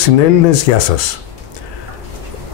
Συνελλήνες, συνέλληνες, γεια σας.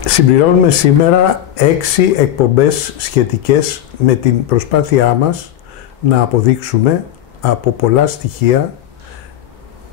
Συμπληρώνουμε σήμερα έξι εκπομπές σχετικές με την προσπάθειά μας να αποδείξουμε από πολλά στοιχεία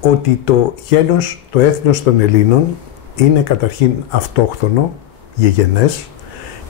ότι το γένος, το έθνος των Ελλήνων είναι καταρχήν αυτόχθονο, γεγενές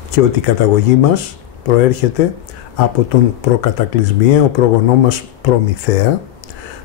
και ότι η καταγωγή μας προέρχεται από τον προκατακλυσμιαίο προγονό μας Προμηθέα,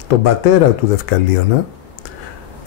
τον πατέρα του Δευκαλίωνα,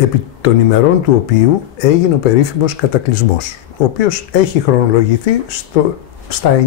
επί των ημερών του οποίου έγινε ο περίφημος κατακλυσμός, ο οποίος έχει χρονολογηθεί στο, στα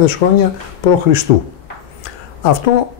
9.500 χρόνια π.Χ. Αυτό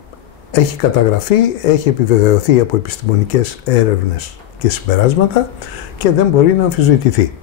έχει καταγραφεί, έχει επιβεβαιωθεί από επιστημονικές έρευνες και συμπεράσματα και δεν μπορεί να αμφισβητηθεί.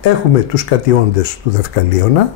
Έχουμε τους κατιόντες του Δευκαλίωνα,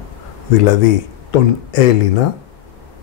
δηλαδή τον Έλληνα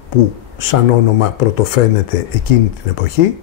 που σαν όνομα πρωτοφαίνεται εκείνη την εποχή.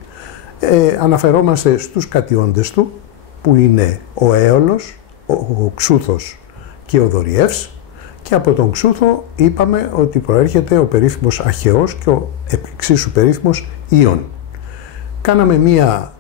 Ε, αναφερόμαστε στους κατιόντες του που είναι ο Έολος, ο, ο Ξούθος και ο Δωριεύς και από τον Ξούθο είπαμε ότι προέρχεται ο περίφημος Αχαιός και ο εξίσου περίφημος Ιων. Κάναμε μία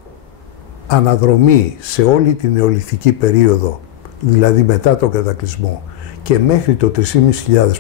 αναδρομή σε όλη την νεολιθική περίοδο, δηλαδή μετά τον κατακλυσμό και μέχρι το 3.500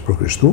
π.Χ.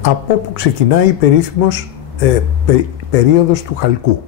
από όπου ξεκινάει η περίφημος ε, περίοδος του Χαλκού.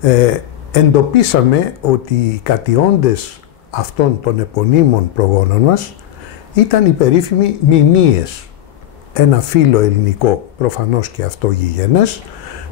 Ε, εντοπίσαμε ότι οι κατιόντες αυτών των επωνύμων προγόνων μας ήταν οι περίφημοι μηνύες. Ένα φύλλο ελληνικό, προφανώς και αυτό γηγενές,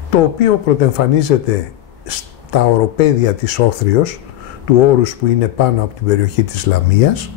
το οποίο πρωτεμφανίζεται στα οροπέδια της Όθριος, του όρους που είναι πάνω από την περιοχή της Λαμίας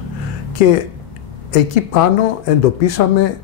και εκεί πάνω εντοπίσαμε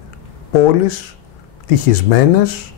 πόλεις τειχισμένες,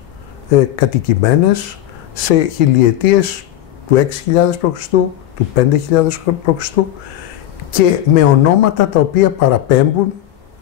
ε, κατοικημένες σε χιλιετίες του 6.000 π.Χ., του 5.000 π.Χ. και με ονόματα τα οποία παραπέμπουν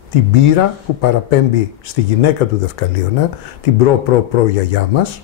την Πύρρα που παραπέμπει στη γυναίκα του Δευκαλίωνα, την προ-προ-προ γιαγιά μας,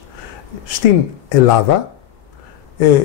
στην Ελλάδα, ε,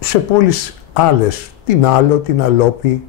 σε πόλεις άλλες, την Άλλο, την Αλόπη,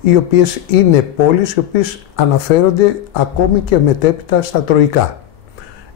οι οποίες είναι πόλεις οι οποίες αναφέρονται ακόμη και μετέπειτα στα Τροϊκά.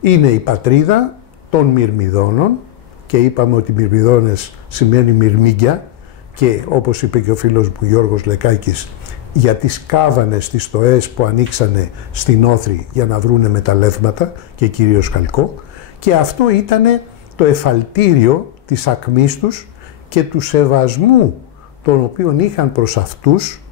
Είναι η πατρίδα των Μυρμιδόνων και είπαμε ότι Μυρμιδόνες σημαίνει μυρμήγκια και όπως είπε και ο φίλος μου Γιώργος Λεκάκης για τις κάβανες, τις στοές που ανοίξανε στην Όθρη για να βρούνε μεταλλεύματα και κυρίως χαλκό και αυτό ήταν το εφαλτήριο της ακμής τους και του σεβασμού τον οποίον είχαν προς αυτούς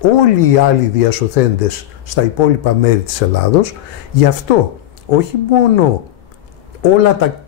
όλοι οι άλλοι διασωθέντες στα υπόλοιπα μέρη της Ελλάδος. Γι' αυτό όχι μόνο όλα τα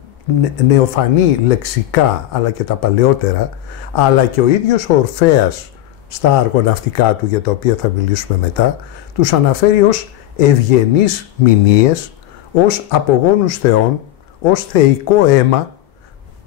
νεοφανή λεξικά αλλά και τα παλαιότερα, αλλά και ο ίδιος ο Ορφέας στα αργοναυτικά του για τα οποία θα μιλήσουμε μετά, τους αναφέρει ως ευγενείς μηνύες, ως απογόνους θεών, ως θεϊκό αίμα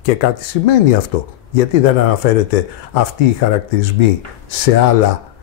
και κάτι σημαίνει αυτό. Γιατί δεν αναφέρεται αυτοί οι χαρακτηρισμοί σε άλλα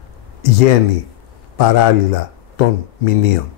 γέννη παράλληλα των μηνύων.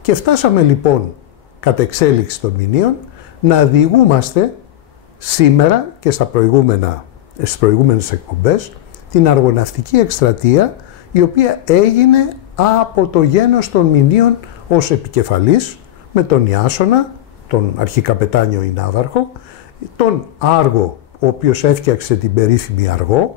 Και φτάσαμε λοιπόν κατ' εξέλιξη των μηνύων να διηγούμαστε σήμερα και στα προηγούμενα, στις προηγούμενες εκπομπές την αργοναυτική εκστρατεία η οποία έγινε από το γένος των μηνύων ως επικεφαλής με τον Ιάσονα, τον αρχικαπετάνιο Ινάβαρχο, τον Άργο ο οποίος έφτιαξε την περίφημη Αργό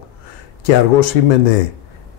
και Αργό σήμαινε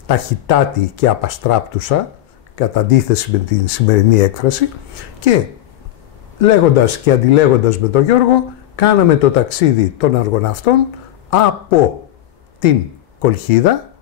ταχυτάτη και απαστράπτουσα κατά αντίθεση με την σημερινή έκφραση και λέγοντας και αντιλέγοντας με τον Γιώργο κάναμε το ταξίδι των αργοναυτών από την Κολχίδα,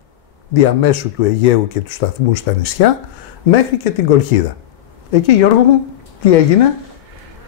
διαμέσου του Αιγαίου και του σταθμού στα νησιά, μέχρι και την Κολχίδα. Εκεί Γιώργο μου, τι έγινε;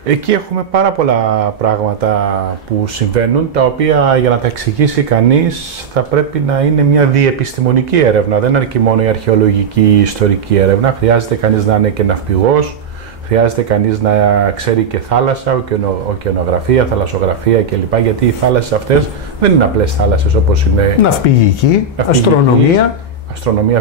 Εκεί έχουμε πάρα πολλά πράγματα που συμβαίνουν, τα οποία για να τα εξηγήσει κανείς θα πρέπει να είναι μια διεπιστημονική έρευνα. Δεν αρκεί μόνο η αρχαιολογική ή η ιστορική έρευνα. Χρειάζεται κανείς να είναι και ναυπηγός, χρειάζεται κανείς να ξέρει και θάλασσα, οκεανογραφία, θαλασσογραφία κλπ. Γιατί οι θάλασσες αυτές δεν είναι απλές θάλασσες όπως είναι... Ναυπηγική, αστρονομία. Αστρονομία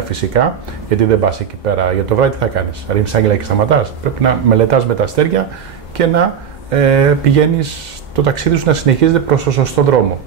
φυσικά, γιατί δεν πας εκεί πέρα. Για το βράδυ τι θα κάνεις, ρίχνεις άγγελα και σταματάς. Πρέπει να μελετάς με τα αστέρια και να ε, πηγαίνεις το ταξίδι σου να συνεχίζεται προς το σωστό δρόμο.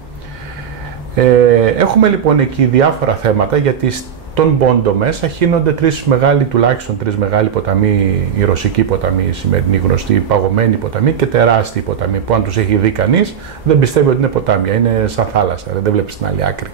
Ε, έχουμε λοιπόν εκεί διάφορα θέματα γιατί στον Πόντο μέσα χύνονται τρεις μεγάλοι, τουλάχιστον τρεις μεγάλοι ποταμοί, η ρωσική ποταμή, η σημερινή γνωστή, η παγωμένη ποταμή και τεράστιοι ποταμοί που αν τους έχει δει κανείς δεν πιστεύει ότι είναι ποτάμια, είναι σαν θάλασσα, δεν βλέπεις την άλλη άκρη.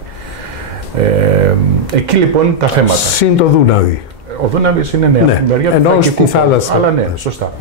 Ε, εκεί λοιπόν είναι τα θέματα. Συν το Δούναβι. Ο Δούναβη είναι νέα Ναι, μεριά του ενώ Θρακικού στη θάλασσα. Αλλά ναι, Ναι. σωστά.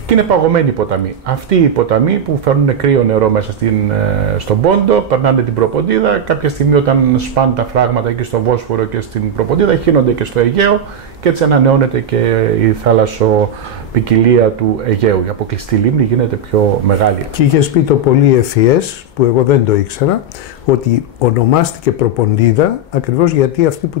Και είναι παγωμένοι οι ποταμοί. Αυτοί οι ποταμοί που φέρνουν κρύο νερό μέσα στην, ε, στον Πόντο, περνάνε την Προποντίδα. Κάποια στιγμή, όταν σπάνε τα φράγματα εκεί στο Βόσφορο και στην Προποντίδα, χύνονται και στο Αιγαίο και έτσι ανανεώνεται και η θάλασσο ποικιλία του Αιγαίου. Η αποκλειστή λίμνη γίνεται πιο μεγάλη. Και είχες πει το πολύ ευφυές, που εγώ δεν το ήξερα, ότι ονομάστηκε Προποντίδα ακριβώς γιατί αυτοί που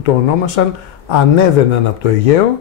το ονόμασαν ανέβαιναν από το Αιγαίο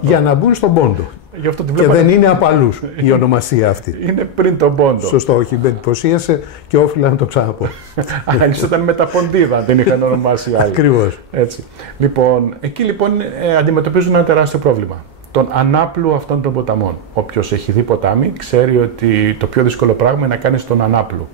για να μπουν στον Πόντο. Γι' αυτό τη Και βλέπατε. δεν είναι από αλλούς η ονομασία αυτή. Είναι πριν τον Πόντο. Σωστό, όχι, με εντυπωσίασε και όφιλα να το ξαναπώ. Αλλά ίσως ήταν με τα Ποντίδα, αν δεν είχαν ονομάσει άλλοι. Ακριβώς. Έτσι. Λοιπόν, εκεί λοιπόν ε, αντιμετωπίζουν ένα τεράστιο πρόβλημα. Τον ανάπλου αυτών των ποταμών. Όποιος έχει δει ποτάμι ξέρει ότι το πιο δύσκολο πράγμα είναι να κάνεις τον ανάπλου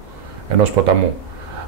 ενός ποταμού.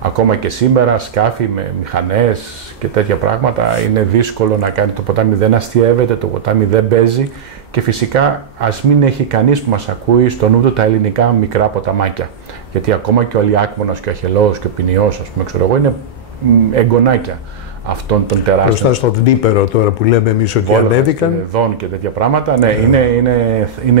Ακόμα και σήμερα σκάφη με μηχανές και τέτοια πράγματα είναι δύσκολο να κάνει το ποτάμι δεν αστείευεται, το ποτάμι δεν παίζει και φυσικά ας μην έχει κανείς που μας ακούει στο νου του τα ελληνικά μικρά ποταμάκια γιατί ακόμα και ο Αλιάκμονας και ο Αχελός και ο Ποινιός ας πούμε ξέρω εγώ είναι μ, εγγονάκια αυτών των τεράστιων Μπροστά στο Δνήπερο τώρα που λέμε εμείς ότι Βόλος και ανέβηκαν. Δόν και τέτοια πράγματα, ναι, είναι, είναι, είναι,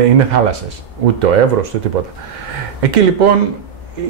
είναι θάλασσες. Ούτε ο Εύρος, ούτε τίποτα. Εκεί λοιπόν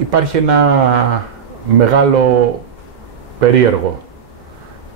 υπάρχει ένα μεγάλο περίεργο.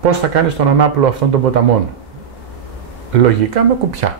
Πώς θα κάνεις τον ανάπλο αυτών των ποταμών; Λογικά με κουπιά.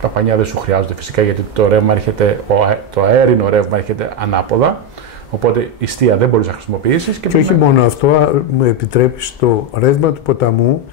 Τα πανιά δεν σου χρειάζονται φυσικά γιατί το, ρεύμα έρχεται, ο αε- το αέρινο ρεύμα έρχεται ανάποδα. Οπότε η στία δεν μπορείς να χρησιμοποιήσεις. Και Και όχι πρέπει να- μόνο αυτό, α, μου επιτρέπεις το ρεύμα του ποταμού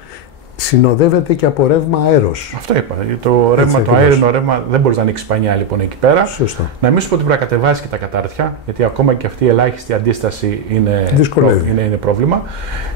συνοδεύεται και από ρεύμα αέρος. Αυτό είπα. Το ρεύμα, το ακριβώς. αέρινο ρεύμα δεν μπορείς να ανοίξεις πανιά λοιπόν εκεί πέρα. Σωστό. Να μην σου πω ότι πρέπει να κατεβάσεις και τα κατάρτια, γιατί ακόμα και αυτή η ελάχιστη αντίσταση είναι, Δυσκολεύει. είναι, είναι πρόβλημα.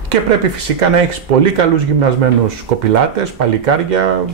Και πρέπει φυσικά να έχεις πολύ καλούς γυμνασμένους κοπηλάτες, παλικάρια,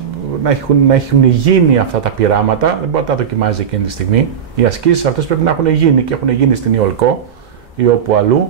να έχουν, να έχουν γίνει αυτά τα πειράματα. Δεν μπορεί να τα δοκιμάζει εκείνη τη στιγμή. Οι ασκήσεις αυτές πρέπει να έχουν γίνει και έχουν γίνει στην Ιολκό ή όπου αλλού.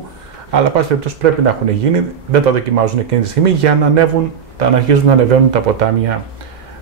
Αλλά πάση περιπτώσει πρέπει να έχουν γίνει, δεν τα δοκιμάζουν εκείνη τη στιγμή για να ανέβουν, τα, να αρχίζουν να ανεβαίνουν τα ποτάμια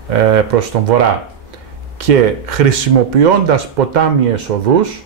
ε, προς τον βορρά και χρησιμοποιώντας ποτάμιες οδούς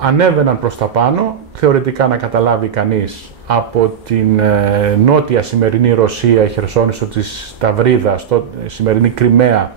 ανέβαιναν προς τα πάνω, θεωρητικά να καταλάβει κανείς από την ε, νότια σημερινή Ρωσία, η Χερσόνησο της Ταυρίδας, το σημερινή Κρυμαία,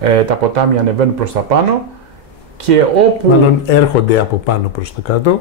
ε, τα ποτάμια ανεβαίνουν προς τα πάνω και όπου Μάλλον έρχονται από πάνω προς τα κάτω.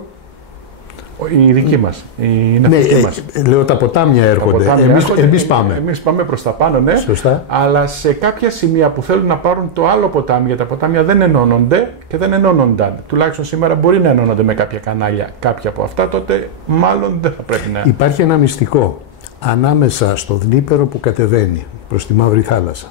Η δική μας, η Ναι, ναυτική ε, μας. λέω τα ποτάμια Τα έρχονται. ποτάμια εμείς, έρχονται, εμείς πάμε. Εμείς πάμε προς τα πάνω, ναι. Σωστά. Αλλά σε κάποια σημεία που θέλουν να πάρουν το άλλο ποτάμι, γιατί τα ποτάμια δεν ενώνονται και δεν ενώνονταν. Τουλάχιστον σήμερα μπορεί να ενώνονται με κάποια κανάλια κάποια από αυτά, τότε μάλλον δεν θα πρέπει να. Υπάρχει ένα μυστικό ανάμεσα στο Δνήπερο που κατεβαίνει προς τη Μαύρη Θάλασσα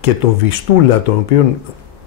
και το Βιστούλα τον οποίο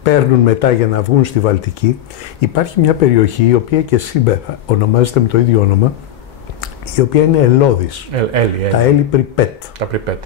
παίρνουν μετά για να βγουν στη Βαλτική υπάρχει μια περιοχή η οποία και σήμερα ονομάζεται με το ίδιο όνομα η οποία είναι ελώδης. Ε, Έλλη, έλλη, Τα Έλλη Πριπέτ, τα πριπέτ.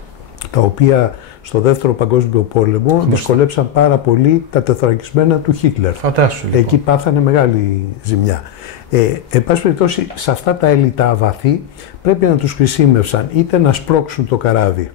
τα οποία στο δεύτερο παγκόσμιο πόλεμο δυσκολέψαν πάρα πολύ τα τεθρακισμένα του Χίτλερ. Φαντάσου λοιπόν. Εκεί πάθανε μεγάλη ζημιά. Ε, εν πάση περιπτώσει, σε αυτά τα έλλη τα αβαθή πρέπει να τους χρησιμεύσαν είτε να σπρώξουν το καράβι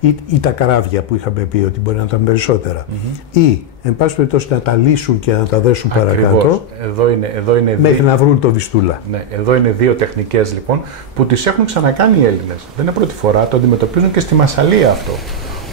ή, ή τα καράβια που είχαμε πει ότι μπορεί να ήταν περισσότερα ή εν πάση περιπτώσει να τα λύσουν και να τα δέσουν Ακριβώς. παρακάτω Εδώ είναι, εδώ είναι μέχρι δι- να βρουν το βιστούλα. Ναι, εδώ είναι δύο τεχνικές λοιπόν που τις έχουν ξανακάνει οι Έλληνες. Δεν είναι πρώτη φορά, το αντιμετωπίζουν και στη Μασαλία αυτό.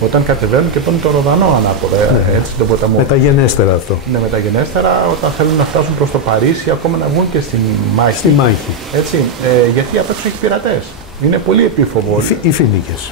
Όταν κατεβαίνουν και παίρνουν το Ροδανό ανάποδα, ε, έτσι τον ποταμό. Μεταγενέστερα αυτό. Ναι, μεταγενέστερα, όταν θέλουν να φτάσουν προς το Παρίσι, ακόμα να βγουν και στη μάχη. Στη μάχη. Έτσι, ε, γιατί απ' έξω έχει πειρατές. Είναι πολύ επίφοβο. Οι, φι- οι φοινίκες.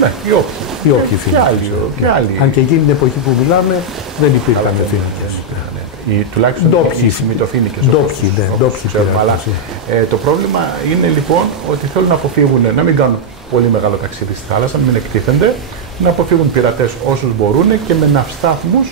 Ναι, οι όποιοι. Οι όποιοι και, φοινίκες. άλλοι. Και άλλοι. Αν και εκείνη την εποχή που μιλάμε δεν υπήρχαν δεν φοινίκες. Ναι. Οι, τουλάχιστον Ντόπιοι. οι συμμετοφίνικες. Ντόπιοι, ναι, ντόπιοι ξέρουμε. Αλλά πειρατές, ε, το πρόβλημα είναι λοιπόν ότι θέλουν να αποφύγουν, να μην κάνουν πολύ μεγάλο ταξίδι στη θάλασσα, να μην εκτίθενται, να αποφύγουν πειρατές όσους μπορούν και με ναυστάθμους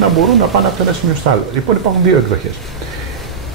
να μπορούν να πάνε από το ένα σημείο στο άλλο. Λοιπόν, υπάρχουν δύο εκδοχές.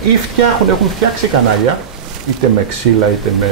Ή φτιάχνουν, έχουν φτιάξει κανάλια, είτε με ξύλα είτε με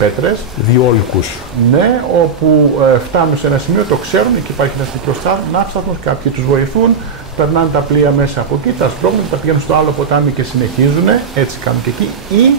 πέτρες, Διόλκους. ναι, όπου ε, φτάνουν σε ένα σημείο, το ξέρουν, εκεί υπάρχει ένας μικρός ναύσταθμο, κάποιοι τους βοηθούν, περνάνε τα πλοία μέσα από εκεί, τα σπρώχνουν, τα πηγαίνουν στο άλλο ποτάμι και συνεχίζουν, έτσι κάνουν και εκεί, ή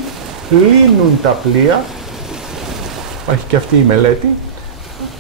λύνουν τα πλοία, υπάρχει και αυτή η μελέτη,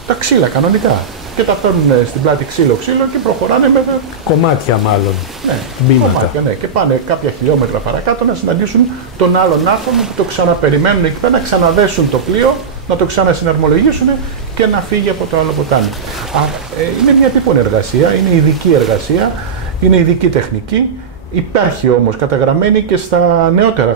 τα ξύλα κανονικά. Και τα παίρνουν στην πλάτη ξύλο-ξύλο και προχωράνε με Κομμάτια μάλλον. ναι, Μπήματα. κομμάτια, ναι. Και πάνε κάποια χιλιόμετρα παρακάτω να συναντήσουν τον άλλον άτομο που το ξαναπεριμένουν εκεί πέρα να ξαναδέσουν το πλοίο να το ξανασυναρμολογήσουν και να φύγει από το άλλο ποτάμι. Α, ε, είναι μια επίπονη εργασία, είναι ειδική εργασία, είναι ειδική τεχνική. Υπάρχει όμως καταγραμμένη και στα νεότερα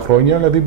χρόνια, δηλαδή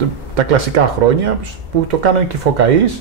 ε, τα κλασικά χρόνια που το κάνανε και οι Φωκαείς ε,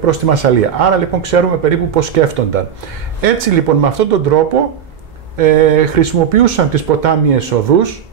προς τη Μασαλία. Άρα λοιπόν ξέρουμε περίπου πώς σκέφτονταν. Έτσι λοιπόν με αυτόν τον τρόπο ε, χρησιμοποιούσαν τις ποτάμιες οδούς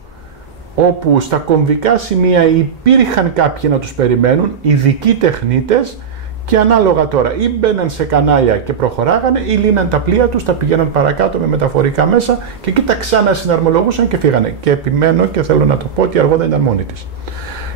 όπου στα κομβικά σημεία υπήρχαν κάποιοι να τους περιμένουν, ειδικοί τεχνίτες και ανάλογα τώρα ή μπαίναν σε κανάλια και προχωράγανε ή λύναν τα πλοία τους, τα πηγαίναν παρακάτω με μεταφορικά μέσα και εκεί τα ξανασυναρμολογούσαν και φύγανε. Και επιμένω και θέλω να το πω ότι η αργό δεν ήταν μόνη της.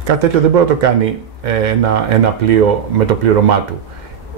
Κάτι τέτοιο δεν μπορεί να το κάνει ε, ένα, ένα πλοίο με το πλήρωμά του.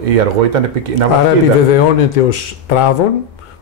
Η αργό ήταν επικίνδυνη. Άρα επιβεβαιώνεται ως τράβων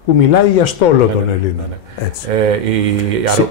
που μιλάει για στόλο των Ελλήνων. Ναι, Έτσι. Ε, η...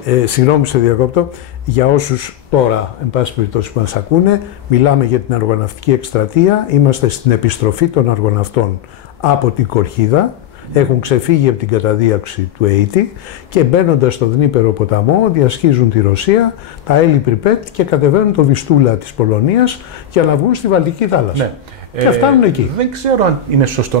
ε, συγγνώμη σε διακόπτω. Για όσους τώρα, εν πάση περιπτώσει, μας ακούνε, μιλάμε για την αργοναυτική εκστρατεία. Είμαστε στην επιστροφή των αργοναυτών από την Κορχίδα. Έχουν ξεφύγει από την καταδίαξη του Αίτη και μπαίνοντας στο Δνήπερο ποταμό διασχίζουν τη Ρωσία, τα Έλλη Πριπέτ και κατεβαίνουν το Βιστούλα της Πολωνίας για να βγουν στη Βαλτική θάλασσα. Ναι. Και ε, φτάνουν εκεί. Δεν ξέρω αν είναι σωστό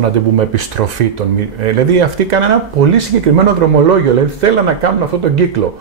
να την πούμε επιστροφή των. Ε, δηλαδή, αυτοί κάνανε ένα πολύ συγκεκριμένο δρομολόγιο. Δηλαδή, θέλαν να κάνουν αυτόν τον κύκλο.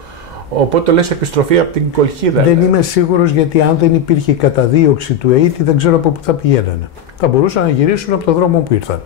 Οπότε το λες επιστροφή από την κολχίδα. Δεν είμαι σίγουρος γιατί αν δεν υπήρχε καταδίωξη του αίτη δεν ξέρω από πού θα πηγαίνανε. Θα μπορούσαν να γυρίσουν από το δρόμο που ήρθαν.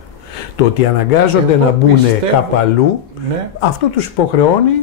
Το ότι αναγκάζονται να μπουν κάπου αλλού, ναι. αυτό τους υποχρεώνει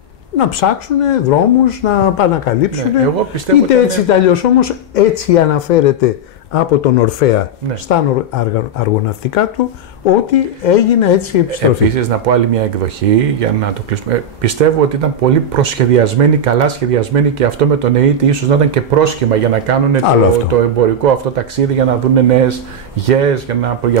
να ψάξουν δρόμους, να ανακαλύψουν. Ναι, εγώ είτε έτσι είτε αλλιώς όμως έτσι αναφέρεται από τον Ορφέα ναι. στα αργοναυτικά του ότι έγινε έτσι η επιστροφή. Επίσης να πω άλλη μια εκδοχή για να το κλείσουμε. Ε, πιστεύω ότι ήταν πολύ προσχεδιασμένη, καλά σχεδιασμένη και αυτό με τον ΕΙΤ ίσως να ήταν και πρόσχημα για να κάνουν το, το, εμπορικό αυτό ταξίδι για να δουν νέες γέες για, να, για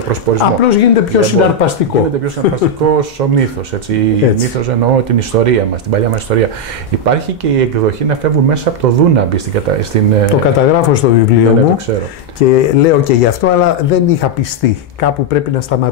προσπορισμό. Απλώς γίνεται πιο συναρπαστικό. Γίνεται πιο συναρπαστικό ο μύθος. Έτσι. έτσι. Μύθος εννοώ την ιστορία μας, την παλιά μας ιστορία. Υπάρχει και η εκδοχή να φεύγουν μέσα από το Δούναμπι στην, στην Το καταγράφω στο βιβλίο ναι, μου ξέρω. και λέω και γι' αυτό αλλά δεν είχα πιστεί. Κάπου πρέπει να σταματήσω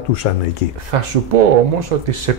εκεί. Θα σου πω όμως ότι σε,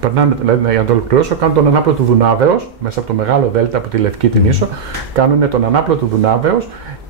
περνάνε, δηλαδή για να το ολοκληρώσω, κάνουν τον ανάπλο του Δουνάβεω, μέσα από το μεγάλο Δέλτα από τη Λευκή την Ίσο, κάνουν τον ανάπλο του Δουνάβεω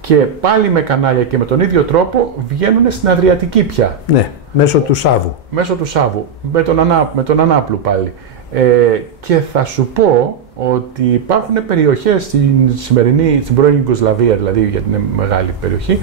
και πάλι με κανάλια και με τον ίδιο τρόπο βγαίνουν στην Αδριατική πια. Ναι, μέσω του Σάβου. Μέσω του Σάβου, με τον, ανά, με τον Ανάπλου πάλι. Ε, και θα σου πω ότι υπάρχουν περιοχές στην σημερινή, στην πρώην Ιγκοσλαβία, δηλαδή γιατί είναι μεγάλη περιοχή,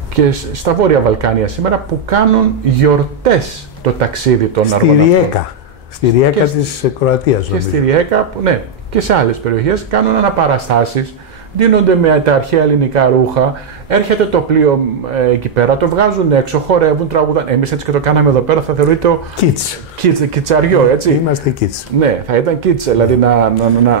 και στα Βόρεια Βαλκάνια σήμερα που κάνουν γιορτές το ταξίδι των στη Ριέκα. Στη Ριέκα και, της Κροατίας. Και στη Ριέκα, ναι, και σε άλλες περιοχές κάνουν αναπαραστάσεις δίνονται με τα αρχαία ελληνικά ρούχα, έρχεται το πλοίο ε, εκεί πέρα, το βγάζουν έξω, χορεύουν, τραγουδάνε. Εμείς έτσι και το κάναμε εδώ πέρα, θα θεωρείται το. Kids. κιτσαριό, έτσι. Είμαστε kids. Ναι, θα ήταν kids, δηλαδή να. να, να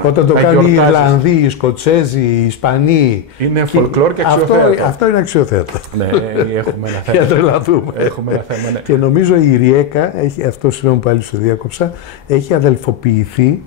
Όταν το κάνουν οι Ιρλανδοί, οι Σκοτσέζοι, οι Ισπανοί. Είναι folklore και αξιοθέατο. Αυτό, αυτό είναι αξιοθέατο. ναι, έχουμε ένα θέμα. Για τρελαθούμε. Έχουμε ένα θέμα, ναι. Και νομίζω η Ριέκα, έχει, αυτό συγγνώμη πάλι σου διάκοψα, έχει αδελφοποιηθεί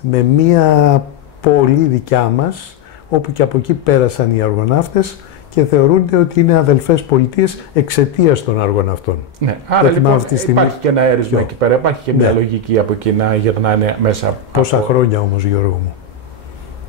με μία πόλη δικιά μας όπου και από εκεί πέρασαν οι αργοναύτες και θεωρούνται ότι είναι αδελφές πολιτείες εξαιτίας των αργοναυτών. Ναι, άρα λοιπόν αυτή στιγμή... υπάρχει και ένα έρισμα εκεί πέρα, υπάρχει και μια ναι. λογική από εκεί να γυρνάνε μέσα Πόσα από... χρόνια όμως Γιώργο μου;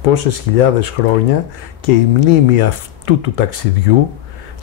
Πόσες χιλιάδες χρόνια και η μνήμη αυτού του ταξιδιού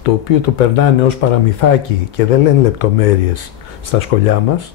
το οποίο το περνάνε ως παραμυθάκι και δεν λένε λεπτομέρειες στα σχολιά μας,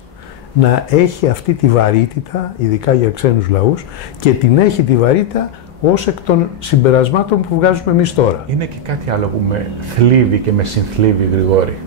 να έχει αυτή τη βαρύτητα, ειδικά για ξένους λαούς, και την έχει τη βαρύτητα ως εκ των συμπερασμάτων που βγάζουμε εμείς τώρα. Είναι και κάτι άλλο που με θλίβει και με συνθλίβει Γρηγόρη.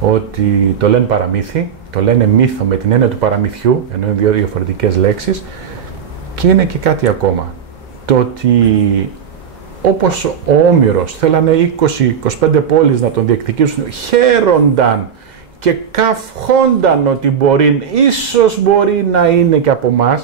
Ότι το λένε παραμύθι, το λένε μύθο με την έννοια του παραμυθιού, ενώ είναι δύο διαφορετικές λέξεις, και είναι και κάτι ακόμα. Το ότι όπως ο Όμηρος θέλανε 20-25 πόλεις να τον διεκδικήσουν, χαίρονταν και καυχόνταν ότι μπορεί, ίσως μπορεί να είναι και από εμά,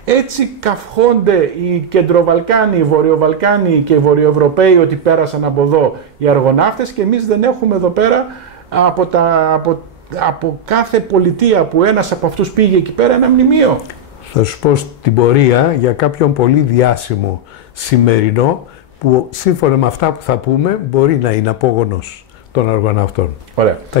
έτσι καυχόνται οι κεντροβαλκάνοι, οι βορειοβαλκάνοι και οι βορειοευρωπαίοι ότι πέρασαν από εδώ οι αργοναύτες και εμείς δεν έχουμε εδώ πέρα από, τα, από, από κάθε πολιτεία που ένας από αυτούς πήγε εκεί πέρα ένα μνημείο. Θα σου πω στην πορεία για κάποιον πολύ διάσημο σημερινό που σύμφωνα με αυτά που θα πούμε μπορεί να είναι απόγονος των αργοναυτών. Ωραία. Θα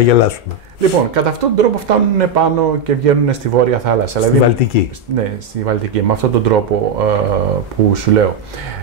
γελάσουμε. Λοιπόν, κατά αυτόν τον τρόπο φτάνουν πάνω και βγαίνουν στη Βόρεια Θάλασσα. Στη Βαλτική. Ναι, στη Βαλτική. Με αυτόν τον τρόπο ε, που σου λέω.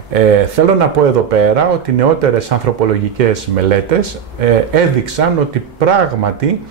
Ε, θέλω να πω εδώ πέρα ότι νεότερες ανθρωπολογικές μελέτες ε, έδειξαν ότι πράγματι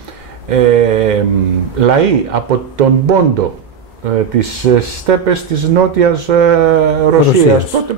ε, λαοί από τον Πόντο, ε, τις στέπες της νότιας ε, Ρωσίας, Ρωσίας. τότε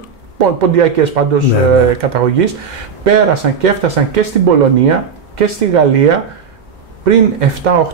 ποντιακές πάντως Ναι, ε, ναι. καταγωγής, πέρασαν και έφτασαν και στην Πολωνία και στη Γαλλία πριν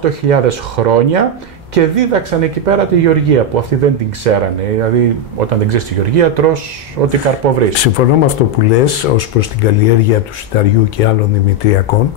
7-8 χιλιάδες χρόνια και δίδαξαν εκεί πέρα τη Γεωργία που αυτοί δεν την ξέρανε. Δηλαδή, όταν δεν ξέρεις τη Γεωργία, τρως ό,τι καρπό βρεις. Συμφωνώ με αυτό που λες ως προς την καλλιέργεια του σιταριού και άλλων δημητριακών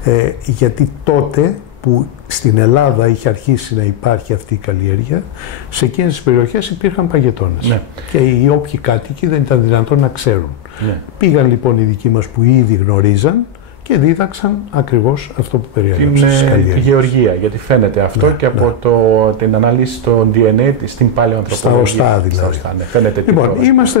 ε, γιατί τότε που στην Ελλάδα είχε αρχίσει να υπάρχει αυτή η καλλιέργεια σε εκείνες τις περιοχές υπήρχαν παγετώνες Ναι. και οι όποιοι κάτοικοι δεν ήταν δυνατόν να ξέρουν. Ναι. Πήγαν λοιπόν οι δικοί μας που ήδη γνωρίζαν και δίδαξαν ακριβώς αυτό που Την περιέγραψες στις ε, τη καλλιέργειες. γεωργία, γιατί φαίνεται αυτό Ναι, και από ναι. το, την ανάλυση των DNA της- στην παλαιοανθρωπολογία. Στα οστά δηλαδή. Στα οστά, ναι, φαίνεται τι Λοιπόν, πρόοδος. είμαστε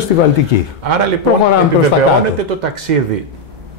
στη Βαλτική. Άρα λοιπόν προχωράμε προς τα επιβεβαιώνεται κάτω. το ταξίδι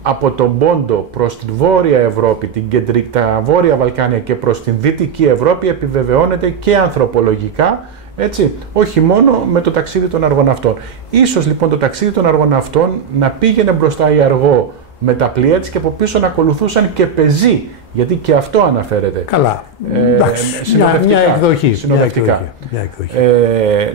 από τον Πόντο προς την Βόρεια Ευρώπη, την κεντρική, τα Βόρεια Βαλκάνια και προς την Δυτική Ευρώπη επιβεβαιώνεται και ανθρωπολογικά, έτσι, όχι μόνο με το ταξίδι των αργοναυτών. Ίσως λοιπόν το ταξίδι των αργοναυτών να πήγαινε μπροστά η αργό με τα πλοία της και από πίσω να ακολουθούσαν και πεζοί, γιατί και αυτό αναφέρεται. Καλά. Ε, Εντάξει, μια, συνοδευτικά. μια εκδοχή. Μια Συνοδευτικά. εκδοχή. Μια εκδοχή. Ε,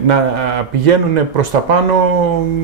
να πηγαίνουν προς τα πάνω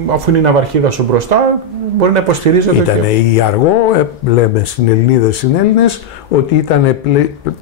αφού είναι η ναυαρχίδα σου μπροστά μπορεί να υποστηρίζεται Ήταν και... η αργό, ε, λέμε συνελληνίδες συνέλληνες, ότι ήταν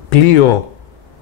πλοίο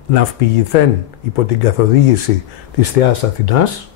ναυπηγηθέν υπό την καθοδήγηση της Θεάς Αθηνάς,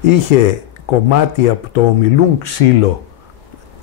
είχε κομμάτι από το ομιλούν ξύλο,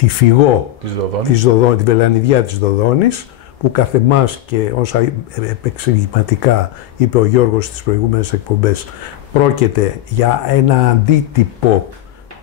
τη φυγό, της Δοδόνης. της Δοδό, τη βελανιδιά της Δοδόνης, που καθεμάς και όσα επεξηγηματικά είπε ο Γιώργος στις προηγούμενες εκπομπές, πρόκειται για ένα αντίτυπο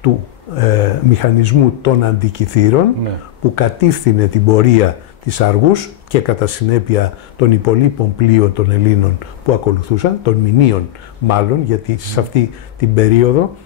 του ε, μηχανισμού των αντικυθύρων Ναι. που κατήφθηνε την πορεία της Αργούς και κατά συνέπεια των υπολείπων πλοίων των Ελλήνων που ακολουθούσαν, των Μηνύων μάλλον, γιατί σε αυτή την περίοδο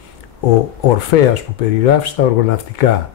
ο Ορφέας που περιγράφει στα οργαναυτικά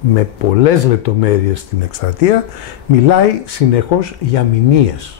με πολλές λεπτομέρειες στην εκστρατεία μιλάει συνεχώς για μηνύες.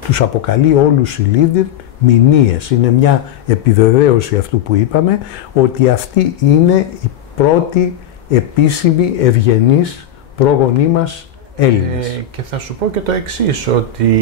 Τους αποκαλεί όλους οι leader μηνύες. Είναι μια επιβεβαίωση αυτού που είπαμε ότι αυτή είναι η πρώτη επίσημη ευγενής πρόγονή μας Έλληνες. Ε, και θα σου πω και το εξής, ότι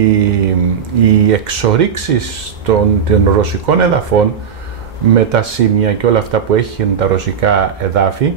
οι εξορίξεις των, των ρωσικών εδαφών με τα σημεία και όλα αυτά που έχουν τα ρωσικά εδάφη,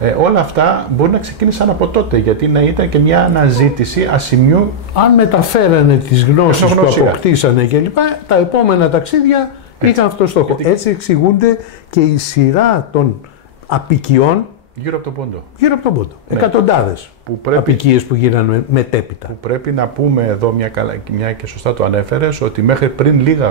ε, όλα αυτά μπορεί να ξεκίνησαν από τότε, γιατί να ήταν και μια αναζήτηση ασημιού Αν μεταφέρανε τις γνώσεις που Τεχνογνωσία. αποκτήσανε κλπ, τα επόμενα ταξίδια είχαν αυτό το στόχο. Γιατί- Έτσι εξηγούνται και η σειρά των απικιών γύρω από τον Πόντο. γύρω από τον Πόντο. Ναι. Εκατοντάδες Που πρέπει, απικίες που γίνανε μετέπειτα. που πρέπει να πούμε εδώ μια, καλά, μια και σωστά το ανέφερες ότι μέχρι πριν λίγα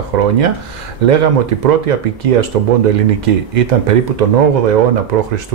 χρόνια λέγαμε ότι η πρώτη απικία στον Πόντο ελληνική ήταν περίπου τον 8ο αιώνα π.Χ.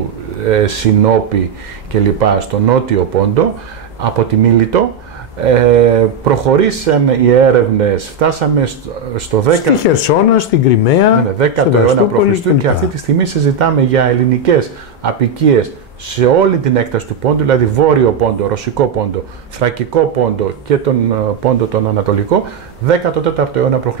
Ε, Συνόπη και λοιπά στο νότιο Πόντο από τη Μίλητο ε, προχωρήσαν οι έρευνες, φτάσαμε στο, στο 10 Στη Χερσόνα, στην Κρυμαία, Ναι, ναι, 10ο στο αιώνα Βαστούπολη π.Χ. και κλπ. αυτή τη στιγμή συζητάμε για ελληνικές απικίες σε όλη την έκταση του πόντου, δηλαδή βόρειο πόντο, ρωσικό πόντο, θρακικό πόντο και τον ε, πόντο τον ανατολικό, 14ο αιώνα π.Χ.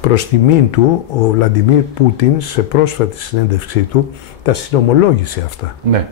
Προς τιμήν του, ο Βλαντιμίρ Πούτιν σε πρόσφατη συνέντευξή του τα συνομολόγησε αυτά. Ναι.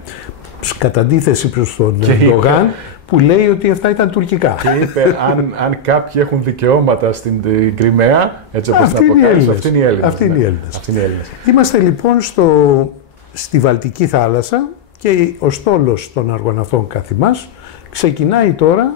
Κατά αντίθεση προς τον Και είπε- Ερντογάν που λέει ότι αυτά ήταν τουρκικά. Και είπε, αν, αν κάποιοι έχουν δικαιώματα στην την Κρυμαία, έτσι όπως Αυτοί την είναι οι αποκάλυψε, Έλληνες. αυτοί είναι οι Έλληνες. Αυτοί είναι ναι. οι Έλληνες. Αυτοί είναι οι Έλληνες. Είμαστε λοιπόν στο, στη Βαλτική θάλασσα και ο στόλος των αργοναυτών καθημάς ξεκινάει τώρα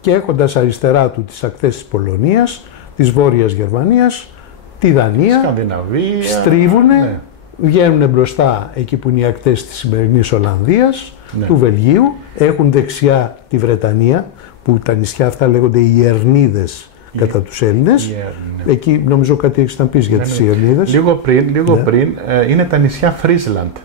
και έχοντας αριστερά του τις ακτές της Πολωνίας, της Βόρειας Γερμανίας, τη Δανία, Σκανδιναβία. στρίβουνε, Ναι. Βγαίνουν μπροστά εκεί που είναι οι ακτές της σημερινής Ολλανδίας, Ναι. του Βελγίου, έχουν δεξιά τη Βρετανία, που τα νησιά αυτά λέγονται οι Ιερνίδες κατά τους Έλληνες. Η Έρνη, ναι. Εκεί νομίζω κάτι έχεις να πεις για Ναι, τις ναι. Ιερνίδες. Λίγο πριν, λίγο Ναι. πριν ε, είναι τα νησιά Φρίσλαντ.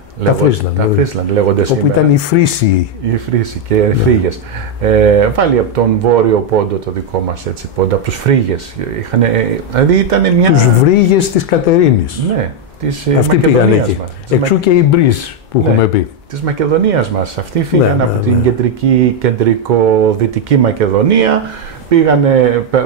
Φρίσλαντ, Τα βέβαια. Φρίσλαντ λέγονται όπου σήμερα. ήταν οι Φρύσιοι. Οι Φρύσοι και οι Φρύγες. Ε, βάλει από τον βόρειο πόντο το δικό μας έτσι πόντο, από τους Φρύγες. Είχαν, ε, δηλαδή ήταν μια... Τους βρύγες της Κατερίνης. Ναι, της ε, Αυτοί πήγαν Μακεδονίας εκεί. μας. Της Εξού και οι Μπρίζ που Ναι. έχουμε πει. της Μακεδονίας μας. Αυτοί φύγαν Ναι, από ναι, την ναι. κεντρική, κεντρικό-δυτική Μακεδονία, πήγανε... πε-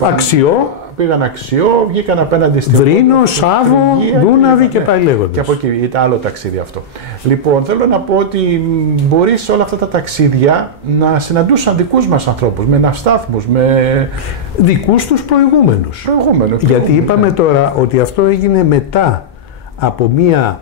Αξιό. Πήγαν αξιό, βγήκαν απέναντι στην Βρύνο, Σάβο, Φρυγία Δούναβη λοιπά, και ναι. πάει λέγοντας. Και από εκεί ήταν άλλο ταξίδι αυτό. Λοιπόν, θέλω να πω ότι μ, μπορείς σε όλα αυτά τα ταξίδια να συναντούσαν δικούς μας ανθρώπους, με ναυστάθμους, με Δικούς τους προηγούμενους. προηγούμενους. Γιατί προηγούμενους, είπαμε ναι. τώρα ότι αυτό έγινε μετά από μία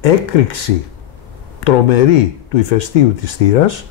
έκρηξη τρομερή του ηφαιστείου της θύρας.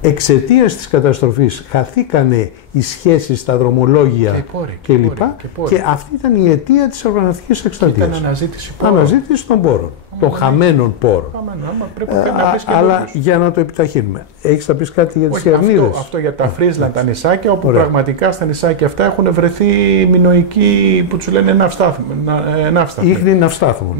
Εξαιτίας της καταστροφής χαθήκανε οι σχέσεις στα δρομολόγια Και οι πόροι, και οι κλπ. πόροι, και οι πόροι. Και αυτή ήταν η αιτία της οργανωτικής Ήταν εκστρατείας. αναζήτηση πόρων. Αναζήτηση των πόρων, των χαμένων πόρων. Άμα, άμα, πρέπει Ε, να α- βρεις και αλλά λόγους. για να το επιταχύνουμε. Έχεις να πεις κάτι για τις Όχι, αυτό, Ιαρνίδες. αυτό για τα Φρίσλαντ, τα νησάκια, όπου Ωραία. πραγματικά στα νησάκια αυτά έχουν βρεθεί μηνοϊκοί που τους λένε ναυστάθμοι. να- ε, ναύσταθμοι. Ίχνη ναυστάθμων.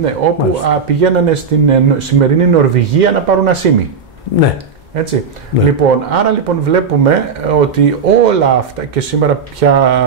Ναι, όπου Μάλιστα. α, πηγαίνανε στην ε, νο- σημερινή Νορβηγία να πάρουν ασήμι. Ναι. Έτσι. Ναι. Λοιπόν, άρα λοιπόν βλέπουμε ε, ότι όλα αυτά και σήμερα πια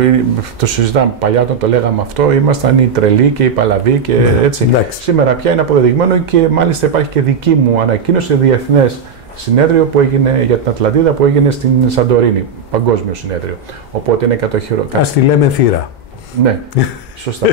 ε, το συζητάμε παλιά όταν το λέγαμε αυτό, ήμασταν οι τρελοί και οι παλαβοί και Ναι, έτσι. εντάξει. Σήμερα πια είναι αποδεδειγμένο και μάλιστα υπάρχει και δική μου ανακοίνωση διεθνές συνέδριο που έγινε για την Ατλαντίδα που έγινε στην Σαντορίνη, παγκόσμιο συνέδριο. Οπότε είναι κατοχυρο... Ας τη λέμε θύρα. Ναι, σωστά.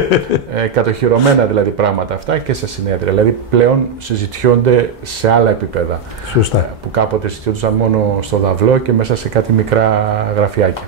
ε, κατοχυρωμένα δηλαδή πράγματα αυτά και σε συνέδρια. Δηλαδή πλέον συζητιόνται σε άλλα επίπεδα Σωστά. που κάποτε συζητιόντουσαν μόνο στο δαυλό και μέσα σε κάτι μικρά γραφιάκια.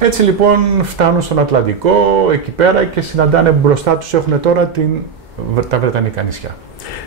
Έτσι λοιπόν φτάνουν στον Ατλαντικό εκεί πέρα και συναντάνε μπροστά τους έχουν τώρα την, τα Βρετανικά νησιά.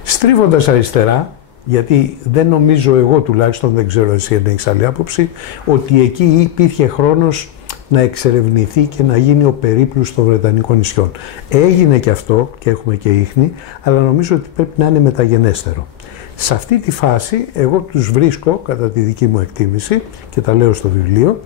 Στρίβοντας αριστερά, γιατί δεν νομίζω εγώ τουλάχιστον, δεν ξέρω εσύ αν έχεις άλλη άποψη, ότι εκεί υπήρχε χρόνος να εξερευνηθεί και να γίνει ο περίπλους των Βρετανικών νησιών. Έγινε και αυτό και έχουμε και ίχνη, αλλά νομίζω ότι πρέπει να είναι μεταγενέστερο. Σε αυτή τη φάση εγώ τους βρίσκω, κατά τη δική μου εκτίμηση, και τα λέω στο βιβλίο,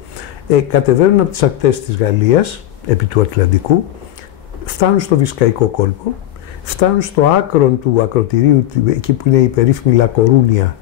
ε, κατεβαίνουν από τις ακτές της Γαλλίας, επί του Ατλαντικού, φτάνουν στο Βυσκαϊκό κόλπο, φτάνουν στο άκρο του ακροτηρίου, του- εκεί που είναι η περίφημη Λακορούνια,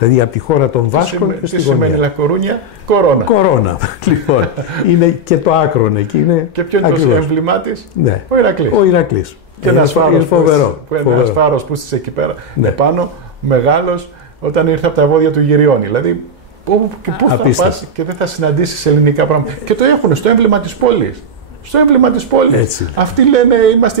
δηλαδή από τη χώρα των Βάσκων Τι και σημαίνει- στη Τι σημαίνει γωνία. Λακορούνια, κορώνα. Κορώνα, λοιπόν. είναι και το άκρον εκεί. Είναι Και ποιο είναι το ακριβώς. έμβλημά της, Ναι. ο Ηρακλής. Ο Ηρακλής. Και ένας Είναι φάρος είναι φοβερό. που, είναι φοβερό. ένας φάρος που είσαι εκεί πέρα Ναι. επάνω, μεγάλος, όταν ήρθε από τα βόδια του Γυριώνη. Δηλαδή, πού και πού θα Απίστευτο. πας και δεν θα συναντήσεις ελληνικά πράγματα. και το έχουν στο έμβλημα της πόλης. Στο έμβλημα της πόλης. Έτσι. Αυτοί λένε είμαστε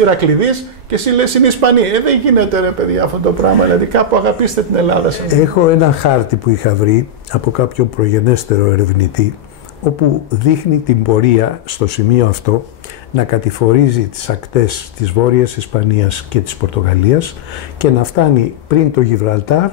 Ηρακλειδεί και εσύ λες είναι Ισπανοί. Ε, δεν γίνεται ρε παιδιά αυτό το πράγμα. Δηλαδή, κάπου αγαπήστε την Ελλάδα σας. Έχω ένα χάρτη που είχα βρει από κάποιο προγενέστερο ερευνητή όπου δείχνει την πορεία στο σημείο αυτό να κατηφορίζει τις ακτές της Βόρειας Ισπανίας και της Πορτογαλίας και να φτάνει πριν το Γιβραλτάρ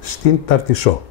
στην Ταρτισό.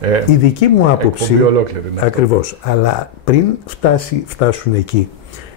Ε, Η δική μου άποψη... εκπομπή ολόκληρη είναι αυτό. Ακριβώς. Αλλά πριν φτάσει, φτάσουν εκεί,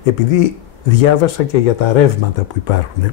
επειδή διάβασα και για τα ρεύματα που υπάρχουν,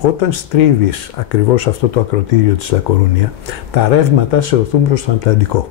όταν στρίβεις ακριβώς αυτό το ακροτήριο της Λακορούνια, τα ρεύματα σε οθούν προς τον Ατλαντικό.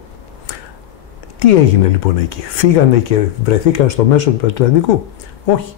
Τι έγινε λοιπόν εκεί, φύγανε και βρεθήκαν στο μέσο του Ατλαντικού; Όχι.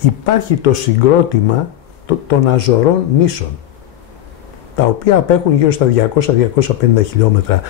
Υπάρχει το συγκρότημα το- των αζωρών νήσων, τα οποία απέχουν γύρω στα 200-250 χιλιόμετρα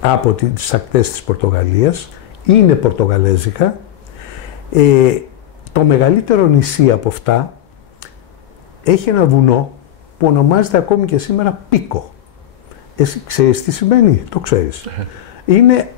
από τις ακτές της Πορτογαλίας, είναι πορτογαλέζικα. Ε, το μεγαλύτερο νησί από αυτά έχει ένα βουνό που ονομάζεται ακόμη και σήμερα Πίκο. Εσύ ξέρεις τι σημαίνει, το ξέρεις. Είναι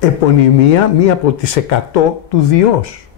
επωνυμία μία από τις 100 του Διός.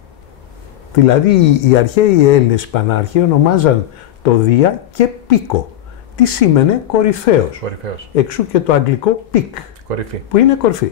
Δηλαδή οι- οι αρχαίοι Έλληνες πανάρχαιοι ονομάζαν το Δία και Πίκο. Τι σήμαινε; Κορυφαίος. Κορυφαίος. Εξ ου και το αγγλικό peak, Κορυφή. που είναι κορφή.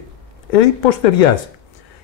Ε, πώς ταιριάζει;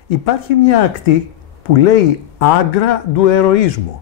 Υπάρχει μια ακτή που λέει άγκρα του ερωίσμου.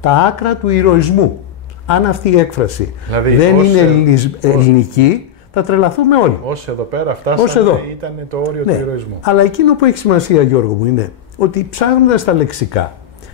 Τα άκρα του ηρωισμού. Αν αυτή η έκφραση Δηλαδή, δεν ως, είναι ε, ελληνισ- ως- ελληνική, θα τρελαθούμε όλοι. Όσο εδώ πέρα Ως φτάσαμε, εδώ. ήταν το όριο Ναι. του ηρωισμού. Αλλά εκείνο που έχει σημασία, Γιώργο μου, είναι ότι ψάχνοντας τα λεξικά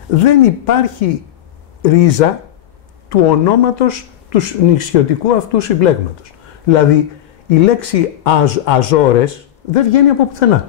δεν υπάρχει ρίζα του ονόματος τους σ- νησιωτικού αυτού συμπλέγματος. Δηλαδή η λέξη αζ, αζόρες δεν βγαίνει από πουθενά.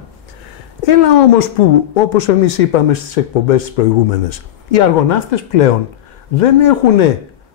Έλα όμως που, όπως εμείς είπαμε στις εκπομπές τις προηγούμενες, οι αργοναύτες πλέον δεν έχουν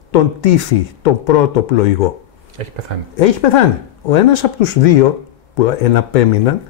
τον τύφη, τον πρώτο πλοηγό. Έχει πεθάνει. Έχει πεθάνει. Ο ένας από τους δύο που εναπέμειναν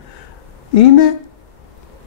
είναι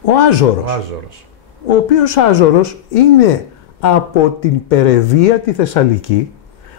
ο Άζωρος. Ο Άζωρος. Ο οποίος Άζωρος είναι από την Περεβία τη Θεσσαλική,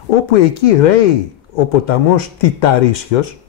όπου εκεί ρέει ο ποταμός Τιταρίσιος,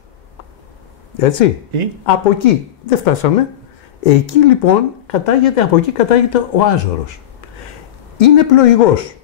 έτσι, Ή; από εκεί δεν φτάσαμε. Εκεί λοιπόν κατάγεται, από εκεί κατάγεται ο Άζωρος. Είναι πλοηγός.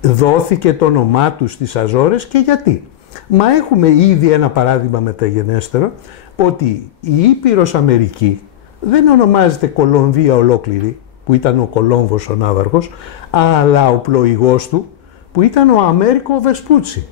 Δόθηκε το όνομά του στις Αζόρες και γιατί. Μα έχουμε ήδη ένα παράδειγμα μεταγενέστερο ότι η Ήπειρος Αμερική δεν ονομάζεται Κολομβία ολόκληρη που ήταν ο Κολόμβος ο Ναύαρχος αλλά ο πλοηγός του που ήταν ο Αμέρικο Βεσπούτσι.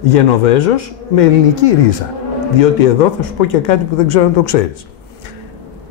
Γενοβέζος με ελληνική ρίζα. Διότι εδώ θα σου πω και κάτι που δεν ξέρω αν το ξέρεις.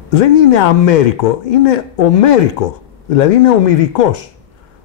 Δεν είναι Αμέρικο, είναι Ομέρικο. Δηλαδή είναι ομυρικός.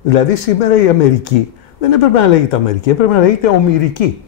Δηλαδή σήμερα η Αμερική δεν έπρεπε να λέγεται Αμερική, έπρεπε να λέγεται Ομυρική.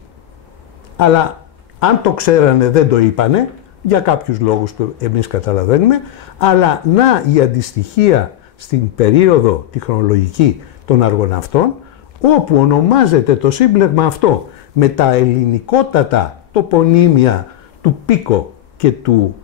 Αλλά αν το ξέρανε δεν το είπανε, για κάποιους λόγους που εμείς καταλαβαίνουμε, αλλά να η αντιστοιχεία στην περίοδο τη χρονολογική των αργοναυτών, όπου ονομάζεται το σύμπλεγμα αυτό με τα ελληνικότατα τοπονύμια του Πίκο και του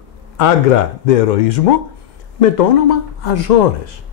Άγκρα Ντεροϊσμό με το όνομα Αζόρες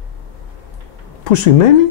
που σημαίνει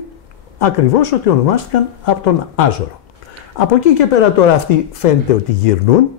ακριβώς ότι ονομάστηκαν από τον Άζορο. Από εκεί και πέρα τώρα αυτοί φαίνεται ότι γυρνούν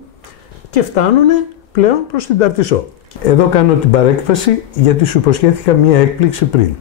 και φτάνουν πλέον προς την Ταρτισό. Εδώ κάνω την παρέκφαση γιατί σου υποσχέθηκα μία έκπληξη πριν.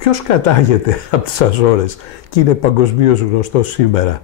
Ποιος κατάγεται από τις Αζόρες και είναι παγκοσμίως γνωστός σήμερα;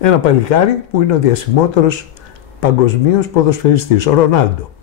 Ένα παλικάρι που είναι ο διασημότερος παγκοσμίως ποδοσφαιριστής, ο Ρονάλντο.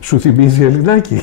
Σου θυμίζει Ελληνάκι.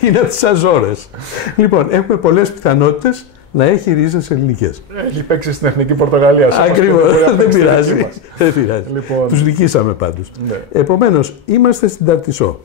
είναι από τις Αζόρες. λοιπόν, έχουμε πολλές πιθανότητες να έχει ρίζες ελληνικές. Έχει παίξει στην Εθνική Πορτογαλία. Ακριβώς, δεν πειράζει. δεν πειράζει. Λοιπόν. Τους νικήσαμε πάντως. Ναι. Επομένως, είμαστε στην Ταρτισό.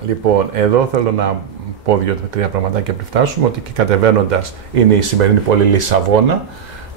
Λοιπόν, εδώ θέλω να πω δύο-τρία πραγματάκια πριν φτάσουμε, ότι και κατεβαίνοντας είναι η σημερινή πόλη Λισαβόνα,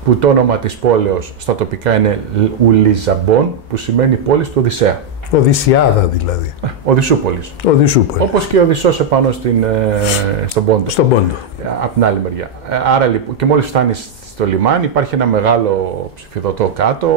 που το όνομα της πόλεως στα τοπικά είναι Ουλιζαμπόν, που σημαίνει πόλη του Οδυσσέα. Οδυσσιάδα δηλαδή. Οδυσσούπολης. Οδυσσούπολης. Όπως και ο Οδυσσός επάνω στην, ε, στον Πόντο. Στον Πόντο. Από την άλλη μεριά. Ε, Άρα λοιπόν, και μόλις φτάνεις στο λιμάνι υπάρχει ένα μεγάλο ψηφιδωτό κάτω,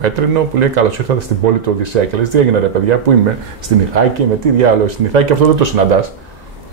πέτρινο, που λέει Καλώς ήρθατε στην πόλη του Οδυσσέα. Και λες τι έγινε ρε παιδιά, πού είμαι, στην Ιθάκη, με τι διάλογο, στην Ιθάκη αυτό δεν το συναντάς.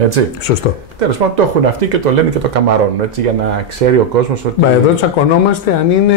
Έτσι. Σωστό. Τέλος πάντων το έχουν αυτοί και το λένε και το καμαρώνουν έτσι, για να ξέρει ο κόσμος ότι. Μα εδώ τσακωνόμαστε αν είναι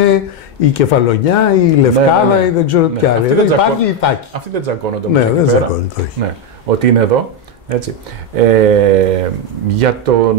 η Κεφαλονιά, η Λευκάδα ναι, ναι. ή δεν ξέρω Ναι, τι άλλο. αυτοί Εδώ δεν υπάρχει τσακώ- η τάκη. Αυτοί δεν τσακώνονται Ναι, όμως εκεί δεν πέρα. τσακώνεται, όχι. Ναι, ότι είναι εδώ. Έτσι. Ε, για τον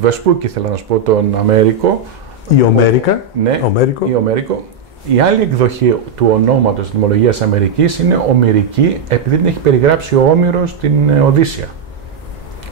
Βεσπούκη θέλω να σου πω, τον Αμέρικο. Η Ομέρικα. Ναι, Ομέρικο. η Ομέρικο. Η άλλη εκδοχή του ονόματος της δημολογίας Αμερικής είναι Ομηρική, επειδή την έχει περιγράψει ο Όμηρος στην ε, Οδύσσια.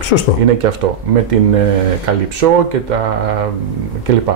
Σωστό. Είναι και αυτό, με την ε, Καλυψό και τα κλπ.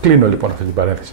Κλείνω λοιπόν αυτή την παρένθεση.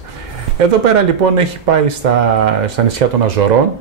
Εδώ πέρα λοιπόν έχει πάει στα, στα νησιά των Αζωρών,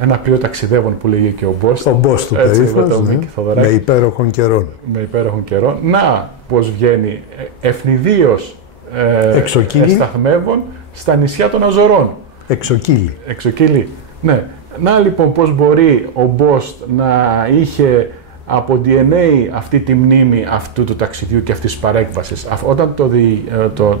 ένα πλοίο ταξιδεύων που λέγει και ο Μπόρς, Ο μπος του Έτσι, με περίφρονος, τον ναι, Μίκη Θοδωράκη. με υπέροχων καιρών. με υπέροχων καιρών. Να πώς βγαίνει ε, ευνηδίως ε, Εξοκύλι. εσταθμεύων στα νησιά των Αζωρών. Εξοκύλι. Εξοκύλι. Ναι. Να λοιπόν πώς μπορεί ο Μπόστ να είχε από DNA αυτή τη μνήμη αυτού του ταξιδιού και αυτής της παρέκβασης. Αφ- Όταν το, δι, ε, το,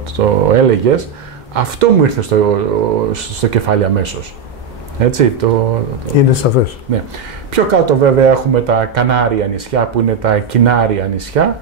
το έλεγες, αυτό μου ήρθε στο, στο κεφάλι αμέσως. Έτσι, το, το, Είναι σαφές. ναι. Πιο κάτω βέβαια έχουμε τα Κανάρια νησιά που είναι τα Κινάρια νησιά.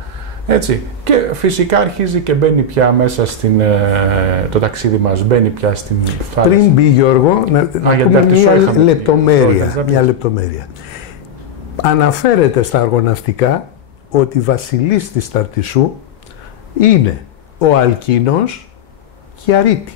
Έτσι. Και φυσικά αρχίζει και μπαίνει πια μέσα στην, ε, το ταξίδι μας, μπαίνει πια στην θάλασσα. Πριν μπει Γιώργο, να, να για πούμε την Ταρτισό μια είχαμε πει. Όχι, λεπτομέρεια. δεν Μια λεπτομέρεια. Αναφέρεται στα αργοναυτικά ότι βασιλής της Ταρτισού είναι ο Αλκίνος και η αριτη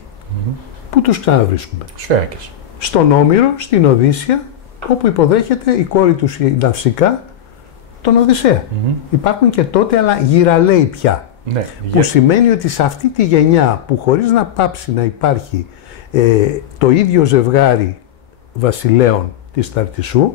Πού τους ξαναβρίσκουμε. Σφαίακες. Στον Όμηρο, στην Οδύσσια, όπου υποδέχεται η κόρη τους η Ναυσικά τον οδυσσεα Υπάρχουν και τότε, αλλά γυραλέοι πια. Ναι. Που Για- σημαίνει ότι σε αυτή τη γενιά που χωρίς να πάψει να υπάρχει ε, το ίδιο ζευγάρι βασιλέων της Ταρτισού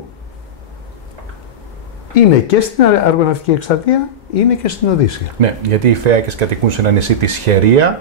είναι και στην Αρ- Αργοναυτική Εκστρατεία, είναι και στην Οδύσσια. ναι, γιατί οι Φαίακες κατοικούν σε ένα νησί της Σχερία,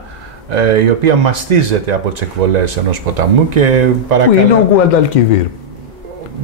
ε, η οποία μαστίζεται από τις εκβολές ενός ποταμού και Που παρακαλώ... είναι ο Γκουανταλκιβίρ.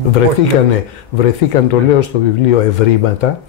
Βρεθήκανε, βρεθήκαν, το λέω στο βιβλίο, ευρήματα,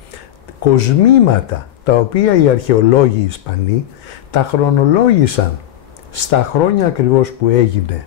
κοσμήματα τα οποία οι αρχαιολόγοι Ισπανοί τα χρονολόγησαν στα χρόνια ακριβώς που έγινε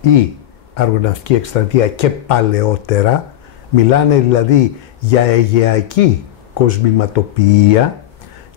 η αργοναυτική εκστρατεία και παλαιότερα, μιλάνε δηλαδή για αιγαιακή κοσμηματοποιία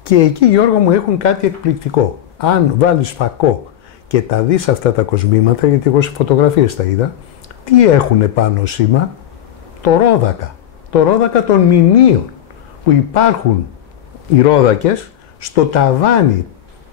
και εκεί Γιώργο μου έχουν κάτι εκπληκτικό. Αν βάλεις φακό και τα δεις αυτά τα κοσμήματα, γιατί εγώ σε φωτογραφίες τα είδα, τι έχουν πάνω σήμα, το ρόδακα. Το ρόδακα των μηνύων που υπάρχουν οι ρόδακες στο ταβάνι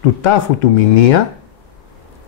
του τάφου του Μηνία,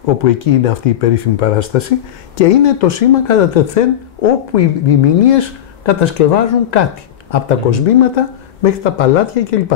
όπου εκεί είναι αυτή η περίφημη παράσταση, και είναι το σήμα κατά τεθέν όπου οι, οι μηνύες κατασκευάζουν κάτι. Από τα κοσμήματα μέχρι τα παλάτια κλπ.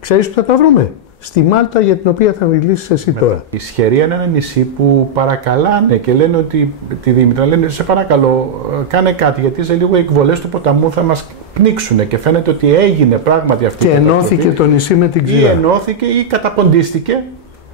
Ξέρεις που θα τα βρούμε; Στη Μάλτα για την οποία θα μιλήσεις εσύ τώρα. Η Σχερία είναι ένα νησί που παρακαλάνε και λένε ότι τη Δήμητρα λένε σε παρακαλώ ε, κάνε κάτι γιατί σε λίγο οι εκβολές του ποταμού θα μας πνίξουν και φαίνεται ότι έγινε πράγματι αυτή Και η καταστροφή. ενώθηκε το νησί με την ή ξηρά. ενώθηκε ή καταποντίστηκε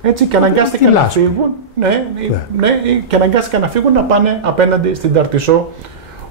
έτσι και αναγκάστηκαν να λάσπη. φύγουν ναι, ή- Ναι. ναι, ή- και αναγκάστηκαν να φύγουν να πάνε απέναντι στην Ταρτισό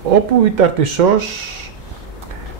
όπου η Ταρτισός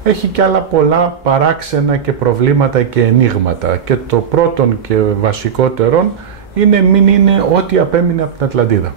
έχει και άλλα πολλά παράξενα και προβλήματα και ενίγματα και το πρώτον και βασικότερον είναι μην είναι ό,τι απέμεινε από την Ατλαντίδα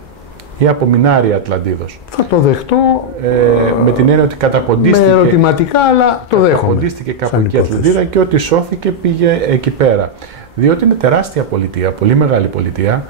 ή από Μινάρια Ατλαντίδος. Θα το δεχτώ Ε, με την έννοια ότι με καταποντίστηκε ερωτηματικά, αλλά το δέχομαι. Αποντίστηκε κάπου σαν εκεί η υπόθεση. Ατλαντίδα και ό,τι σώθηκε πήγε εκεί πέρα. Διότι είναι τεράστια πολιτεία, πολύ μεγάλη πολιτεία,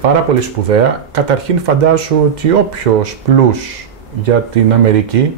πάρα πολύ σπουδαία. Καταρχήν φαντάσου ότι όποιος πλούς για την Αμερική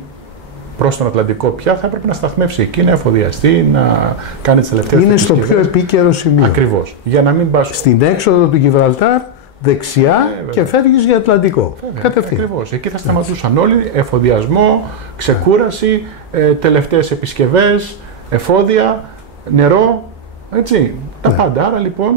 προς τον Ατλαντικό πια θα έπρεπε να σταθμεύσει εκεί, να εφοδιαστεί, να κάνει τις τελευταίες Είναι του στο πιο επισκευές. επίκαιρο σημείο. Ακριβώς. Για να μην πας Στην έξοδο του Γιβραλτάρ, δεξιά Ε, βέβαια. και φεύγεις για Ατλαντικό. Κατευθείαν. Ακριβώς. Εκεί θα σταματούσαν όλοι. Εφοδιασμό, ξεκούραση, ε, τελευταίες επισκευές, εφόδια, νερό. Έτσι. Τα Ναι. πάντα. Άρα λοιπόν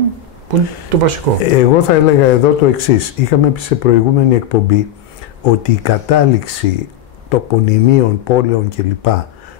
που είναι το βασικό. Εγώ θα έλεγα εδώ το εξής. Είχαμε πει σε προηγούμενη εκπομπή ότι η κατάληξη τοπονημίων, πόλεων κλπ.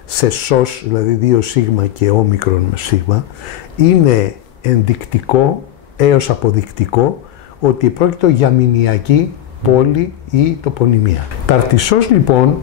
σε σως, δηλαδή δύο σίγμα και όμικρον με σίγμα, είναι ενδεικτικό έως αποδεικτικό ότι πρόκειται για μηνιακή πόλη ή τοπονημία. Ταρτισσός λοιπόν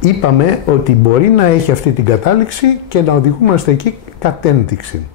είπαμε ότι μπορεί να έχει αυτή την κατάληξη και να οδηγούμαστε εκεί κατ' ένδειξη.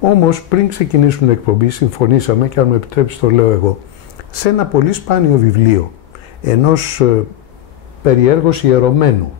Όμως πριν ξεκινήσουμε την εκπομπή συμφωνήσαμε και αν μου επιτρέψεις το λέω εγώ σε ένα πολύ σπάνιο βιβλίο ενός ε, περιέργως ιερωμένου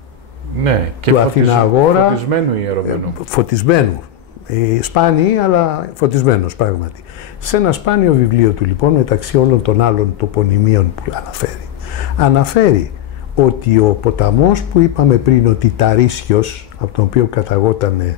ναι. Και του φωτισ- Αθηναγόρα- Φωτισμένου ιερωμένου. φωτισμένου. Ε, σπάνιοι, αλλά φωτισμένος πράγματι. Σε ένα σπάνιο βιβλίο του λοιπόν, μεταξύ όλων των άλλων τοπονημίων που αναφέρει, αναφέρει ότι ο ποταμός που είπαμε πριν, ο Τιταρίσιος, από τον οποίο καταγόταν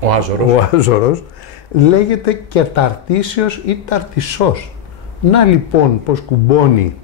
Ο Άζωρος. ο Άζωρος, λέγεται και Ταρτίσιος ή Ταρτισσός. Να λοιπόν πως κουμπώνει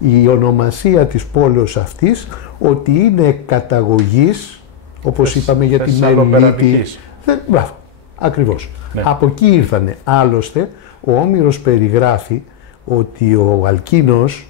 η ονομασία της πόλεως αυτής ότι είναι καταγωγής, όπως Θεσ- είπαμε για την Μελίτη. Θεσσαλοπεραβικής. Δεν- Μπράβο, ακριβώς. Ναι. Από εκεί ήρθανε. Άλλωστε, ο Όμηρος περιγράφει ότι ο Αλκίνος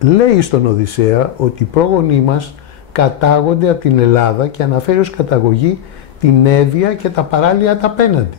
λέει στον Οδυσσέα ότι οι πρόγονοί μας κατάγονται από την Ελλάδα και αναφέρει ως καταγωγή την Εύβοια και τα παράλια τα απέναντι.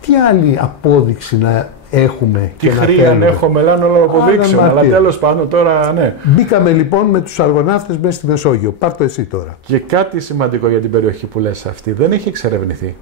Τι άλλη απόδειξη να έχουμε Τι και να χρήαν θέλουμε. έχω μελάνω να αποδείξω. Άρα, Αλλά τι. τέλος πάντων τώρα ναι. Μπήκαμε λοιπόν με τους αργοναύτες μέσα στη Μεσόγειο. Πάρ' το εσύ τώρα. Και κάτι σημαντικό για την περιοχή που λες αυτή δεν έχει εξερευνηθεί.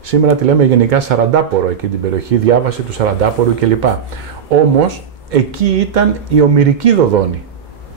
Σήμερα τη λέμε γενικά Σαραντάπορο εκεί την περιοχή, διάβαση του Σαραντάπορου κλπ. Όμως εκεί ήταν η ομυρική δοδόνη.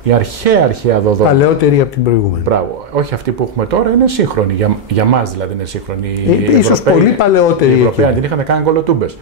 Η αρχαία αρχαία δοδόνη. Παλαιότερη από την προηγούμενη. Μπράβο. Όχι αυτή που έχουμε τώρα είναι σύγχρονη. Για, για μας δηλαδή είναι σύγχρονη. Ε, Οι ίσως Ευρωπαίοι- πολύ παλαιότερη Οι Ευρωπαίοι εκείνη. την είχαν κάνει κολοτούμπες.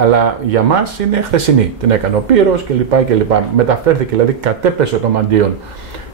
Αλλά για μας είναι χθεσινή. Την έκανε ο Πύρος κλπ. κλπ. Μεταφέρθηκε δηλαδή, κατέπεσε το μαντίον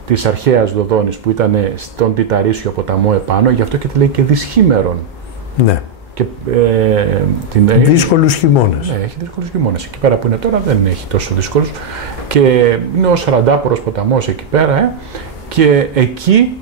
της αρχαίας Δοδόνης που ήταν στον Τιταρίσιο ποταμό επάνω, γι' αυτό και τη λέει και δυσχήμερον. Ναι. Και, ε, την, Δύσκολους χειμώνες. ναι, έχει δύσκολους χειμώνες. Εκεί πέρα που είναι τώρα δεν έχει τόσο δύσκολους. Και είναι ο Σαραντάπορο ποταμός εκεί πέρα. Ε, και εκεί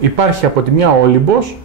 υπάρχει από τη μια Όλυμπος,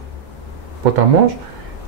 ποταμός,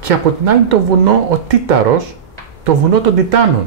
και από την άλλη το βουνό, ο Τίταρος, το βουνό των Τιτάνων.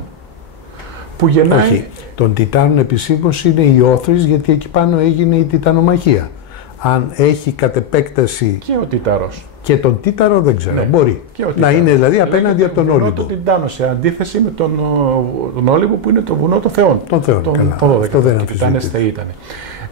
Που γεννάει. Όχι. Των Τιτάνων επισήμως είναι οι Όθρης γιατί εκεί πάνω έγινε η Τιτανομαχία. Αν έχει κατ' επέκταση Και ο Τίταρος. Και τον Τίταρο δεν ξέρω. Ναι. Μπορεί. Και ο να Τίταρος. είναι δηλαδή Λέγεται απέναντι από τον βουνό Όλυμπο. των Τιτάνων, σε αντίθεση με τον, ο, τον Όλυμπο που είναι το βουνό των Θεών. Των Θεών, Των, καλά. των 12. Αυτό δεν Και οι Τιτάνες αμφισβητείται. θεοί ήταν.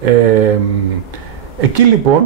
Ε, μ, εκεί λοιπόν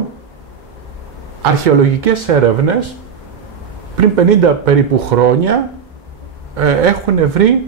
αρχαιολογικές έρευνες πριν 50 περίπου χρόνια ε, έχουν βρει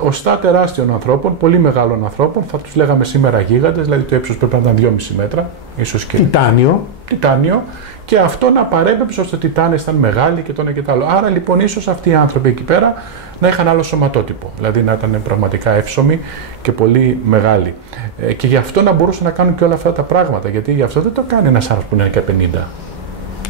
οστά τεράστιων ανθρώπων, πολύ μεγάλων ανθρώπων, θα τους λέγαμε σήμερα γίγαντες, δηλαδή το ύψος πρέπει να ήταν 2,5 μέτρα, ίσως και Τιτάνιο. τιτάνιο και αυτό να παρέπεψε ώστε ότι οι τάνε ήταν μεγάλοι και το ένα και το άλλο. Άρα λοιπόν ίσως αυτοί οι άνθρωποι εκεί πέρα να είχαν άλλο σωματότυπο, δηλαδή να ήταν πραγματικά εύσωμοι και πολύ μεγάλοι. Ε, και γι' αυτό να μπορούσαν να κάνουν και όλα αυτά τα πράγματα, γιατί γι' αυτό δεν το κάνει ένας άνθρωπος που είναι και 50.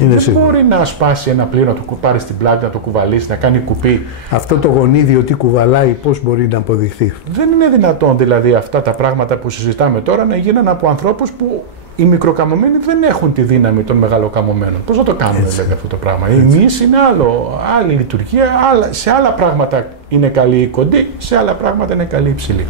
Είναι δεν σίγουρο. μπορεί να σπάσει ένα πλοίο, να το πάρει στην πλάτη, να το κουβαλήσει, να κάνει κουπί. Αυτό το γονίδιο τι κουβαλάει, πώς μπορεί να αποδειχθεί; Δεν είναι δυνατόν δηλαδή αυτά τα πράγματα που συζητάμε τώρα να γίνανε από ανθρώπους που οι μικροκαμωμένοι δεν έχουν τη δύναμη των μεγαλοκαμωμένων. Πώς να το κάνουμε Έτσι. βέβαια αυτό το πράγμα; Η μυς είναι άλλο, άλλη λειτουργία, άλλα, σε άλλα πράγματα είναι καλή η κοντή, σε άλλα πράγματα είναι καλή η ψηλή.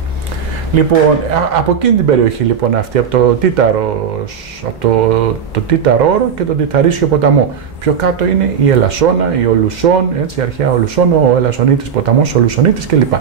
Λοιπόν, α- από εκείνη την περιοχή λοιπόν αυτή, από το Τίταρος, από το, το Τίταρο και τον Τιταρίσιο ποταμό. Πιο κάτω είναι η Ελασσόνα, η Ολουσόν, έτσι, η αρχαία Ολουσόν, ο Ελασσονίτης ποταμός, ο Ολουσονίτης κλπ.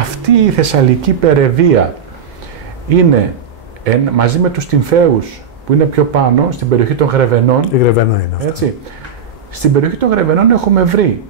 Αυτή η Θεσσαλική περεβία είναι εν- μαζί με τους Τυμφαίους που είναι πιο πάνω, στην περιοχή των Γρεβενών, Η Γρεβενά είναι αυτό. έτσι. Στην περιοχή των Γρεβενών έχουμε βρει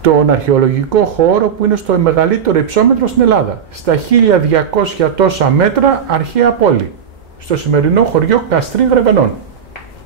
τον αρχαιολογικό χώρο που είναι στο μεγαλύτερο υψόμετρο στην Ελλάδα. Στα 1200 τόσα μέτρα αρχαία πόλη. Στο σημερινό χωριό Καστρί Γρεβενών.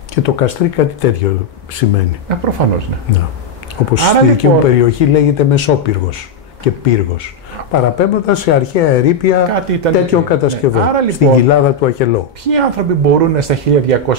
Και το καστρί κάτι τέτοιο σημαίνει. Ε, προφανώς ναι. Να. Όπως Άρα, στη δική μου λοιπόν- περιοχή λέγεται Μεσόπυργος και Πύργος. Παραπέμποντας σε αρχαία ερήπια Κάτι ήταν τέτοιων εκεί. κατασκευών. Ναι. Άρα, Στην λοιπόν, κοιλάδα του Αχελό. Ποιοι άνθρωποι μπορούν στα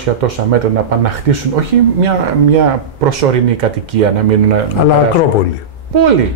1200 τόσα μέτρα να πάνε να χτίσουν, όχι μια, μια προσωρινή κατοικία να μείνουν να, να Αλλά περάσουν. Ακρόπολη. Πόλη.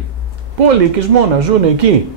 Πόλη, οικισμόνα, ζουν εκεί.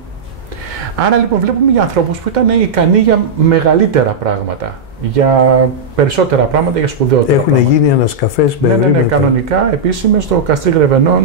Άρα λοιπόν βλέπουμε για ανθρώπους που ήταν ικανοί για μεγαλύτερα πράγματα. Για περισσότερα πράγματα, για σπουδαιότερα Έχουν πράγματα. γίνει ανασκαφές με Ναι, ναι, ναι, ευρήματα. κανονικά επίσημα στο Καστρί Γρεβενών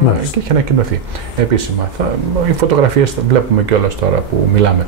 ε, Μάλιστα. και έχει ανακοινωθεί επίσημα. Θα, οι φωτογραφίες τα βλέπουμε κιόλας τώρα που μιλάμε.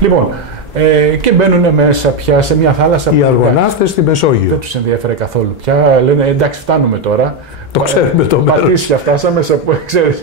Λοιπόν, ε, και μπαίνουν μέσα πια σε μια θάλασσα Οι που αργοναύτες στη Μεσόγειο. δεν τους ενδιαφέρει καθόλου. Πια λένε εντάξει φτάνουμε τώρα. Το ξέρουμε το μέρος. Πατήσια φτάσαμε σε που ξέρεις.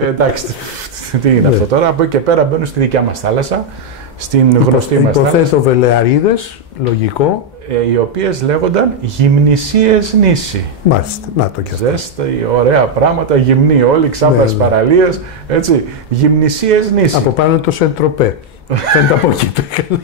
Ε, εντάξει, τι είναι αυτό τώρα. Από εκεί και πέρα μπαίνουν στη δικιά μας θάλασσα, στην γνωστή μας θάλασσα, Υποθέτω Βελεαρίδες, λογικό. ε, οι οποίες λέγονταν γυμνησίες νήσι. Μάλιστα, να το και αυτό. Ζέστη, ωραία πράγματα, γυμνοί όλοι, ξάφρας Ναι, ναι. παραλίες, έτσι, γυμνησίες νήσι. Από πάνω το Σεντροπέ. Φαίνεται από εκεί πήγαν.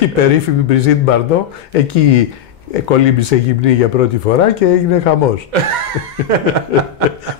Η περίφημη Μπριζίτ Μπαρντό, εκεί κολύμπησε γυμνή για πρώτη φορά και έγινε χαμός.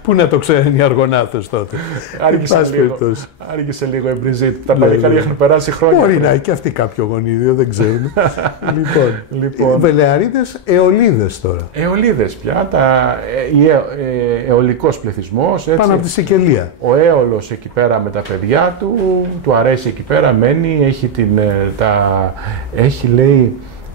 Πού να το ξέρουν οι αργοναύτες τότε. Άργησε Εν πάση λίγο. περιπτώσει. Άργησε λίγο η Μπριζίτ. Τα Ναι, παλικάρια ναι. έχουν περάσει χρόνια. Μπορεί να έχει και αυτή κάποιο γονίδιο, δεν ξέρουμε. λοιπόν, Λοιπόν. Βελεαρίδες, αιωλίδες τώρα. Αιωλίδες πια, τα, ε, η, ε, ε, αιωλικός πληθυσμός, έτσι. Πάνω από τη Σικελία. Ο Έολος εκεί πέρα με τα παιδιά του, του αρέσει εκεί πέρα, μένει, έχει, την, ε, τα, έχει λέει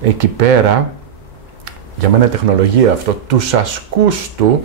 εκεί πέρα, για μένα τεχνολογία αυτό, τους ασκούς του,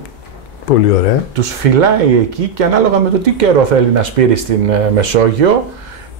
Πολύ ωραία. τους φυλάει εκεί και ανάλογα με το τι καιρό θέλει να σπείρει στην ε, Μεσόγειο,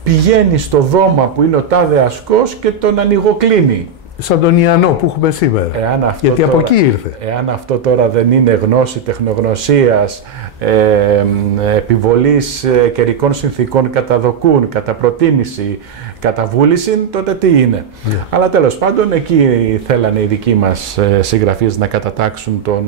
πηγαίνει στο δώμα που είναι ο τάδε ασκός και τον ανοιγοκλίνει. Σαν τον Ιαννό που έχουμε σήμερα. Εάν αυτό Γιατί από τώρα- εκεί ήρθε. Εάν αυτό τώρα δεν είναι γνώση τεχνογνωσίας, ε, μ, επιβολής ε, καιρικών συνθήκων κατά δοκούν, κατά προτίμηση, κατά βούληση, τότε τι είναι. Ναι. Αλλά τέλος πάντων εκεί θέλανε οι δικοί μας ε, συγγραφείς να κατατάξουν τον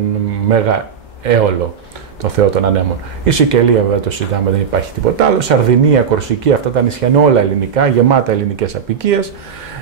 Μέγα Έολο, τον Θεό των Ανέμων. Η Σικελία βέβαια το συζητάμε, δεν υπάρχει τίποτα άλλο. Σαρδινία, Κορσική, αυτά τα νησιά είναι όλα ελληνικά, γεμάτα ελληνικές απικίες.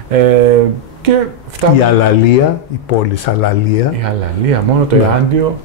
Ε, και φτάνουμε... Η Αλαλία, η πόλη Αλαλία. Η Αλαλία, μόνο το Ναι. Εάντιο,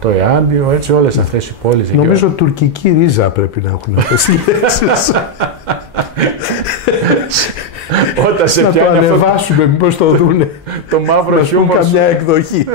το Εάντιο, έτσι όλες αυτές οι πόλεις. εκεί Νομίζω τουρκική ρίζα πρέπει να έχουν αυτές οι λέξεις. πέρα. Όταν σε να το πιάνει αυτό ανεβάσουμε, μήπως το δούνε. το μαύρο Να πούν χιούμορ. καμιά εκδοχή.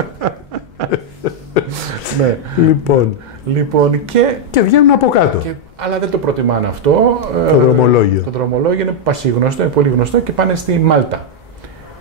ναι. λοιπόν, Λοιπόν, και, και βγαίνουν από κάτω. και, αλλά δεν το προτιμάνε αυτό. Το Ε, δρομολόγιο. Το δρομολόγιο είναι πασίγνωστο, είναι πολύ γνωστό και πάνε στη Μάλτα,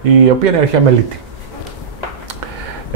η οποία είναι αρχαία μελίτη.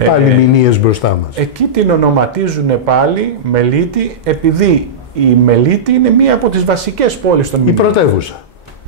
Πάλι Ε, μηνύες μπροστά μας. Εκεί την ονοματίζουν πάλι Μελίτη, επειδή η Μελίτη είναι μία από τις βασικές πόλεις των Η Μηνύων. πρωτεύουσα.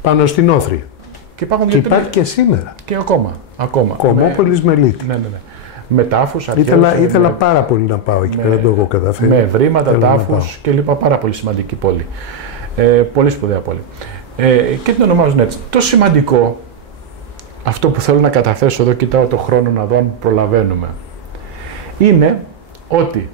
Πάνω στην Όθρη. Και υπάρχουν Και δύο-τρεις- υπάρχει και σήμερα. Και ακόμα. ακόμα. Κομμόπολης Μελίτη. Με, ναι, ναι, ναι. Με τάφους, αρχαίους, Ήθελα, με- ήθελα πάρα πολύ να πάω εκεί με- πέρα, δεν το έχω καταφέρει. με ευρήματα, Θέλω να τάφους και λοιπά. Πάρα πολύ σημαντική πόλη. Ε, πολύ σπουδαία πόλη. Ε, και την ονομάζουν έτσι. Το σημαντικό, αυτό που θέλω να καταθέσω εδώ, κοιτάω το χρόνο να δω αν προλαβαίνουμε, είναι ότι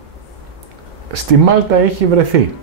στη Μάλτα έχει βρεθεί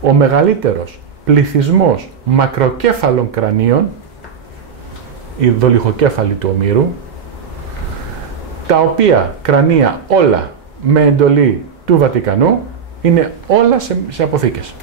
ο μεγαλύτερος πληθυσμός μακροκέφαλων κρανίων, η δολυχοκέφαλη του Ομήρου, τα οποία κρανία όλα με εντολή του Βατικανού είναι όλα σε, σε αποθήκες.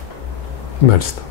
Μάλιστα.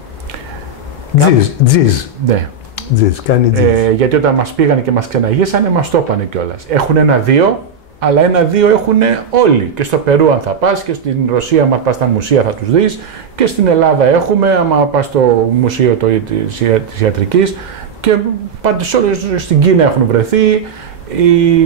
Τζιζ, τζιζ. Ναι. Τζιζ, κάνει τζιζ. Ε, γιατί όταν μας πήγανε και μας ξεναγήσανε, μας το είπανε κιόλα. Έχουν ένα-δύο, αλλά ένα-δύο έχουν όλοι. Και στο Περού αν θα πας, και στην Ρωσία αν πας στα μουσεία θα τους δεις, και στην Ελλάδα έχουμε, άμα πας στο μουσείο το, της, της ιατρικής, και πάντως όλες στην Κίνα έχουν βρεθεί, η-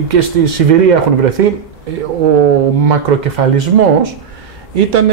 και στη Σιβηρία έχουν βρεθεί. Ε, Ο μακροκεφαλισμός ήταν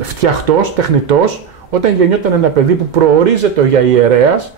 φτιαχτός, τεχνητός, όταν γεννιόταν ένα παιδί που προορίζεται για ιερέας,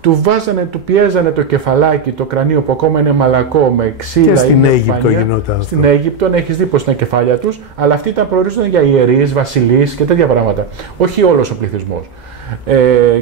του βάζανε, του πιέζανε το κεφαλάκι, το κρανίο που ακόμα είναι μαλακό με ξύλα Και ή στην με Αίγυπτο σπανία. γινόταν αυτό. Στην Αίγυπτο, να έχεις δει πώ είναι τα κεφάλια τους, αλλά αυτοί ήταν προορίζονταν για ιερεί, βασιλείς και τέτοια πράγματα. Όχι όλος ο πληθυσμός. Ε,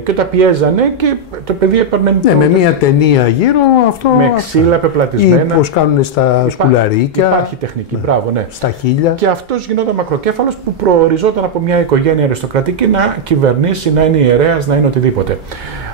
και όταν πιέζανε και το παιδί έπαιρνε Ναι, το- με μια ταινία γύρω αυτό. με αυτά. ξύλα Ή πεπλατισμένα. πώς κάνουν στα Υπά- σκουλαρίκια, Υπάρχει τεχνική, μπράβο, ναι. στα χίλια. Και αυτός γινόταν μακροκέφαλος που προοριζόταν από μια οικογένεια αριστοκρατική να κυβερνήσει, να είναι ιερέας, να είναι οτιδήποτε.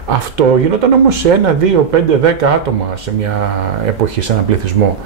Αυτό γινόταν όμως σε ένα, δύο, πέντε, δέκα άτομα σε μια εποχή, σε έναν πληθυσμό.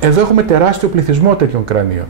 Εδώ έχουμε τεράστιο πληθυσμό τέτοιων κρανίων.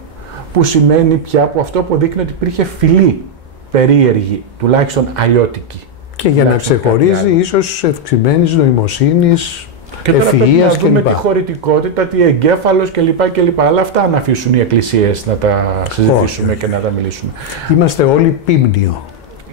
Που σημαίνει πια που αυτό αποδείκνει ότι υπήρχε φυλή περίεργη, τουλάχιστον αλλιώτικη. Και για να τουλάχιστον κάτι ξεχωρίζει άλλο. ίσως ευξημένης νοημοσύνης, Και τώρα πρέπει να ευφυΐας δούμε κλπ. τη χωρητικότητα, τι εγκέφαλος κλπ. κλπ. Αλλά αυτά να αφήσουν οι εκκλησίες να τα συζητήσουμε όχι. και να τα μιλήσουμε. Είμαστε όλοι πίμνιο.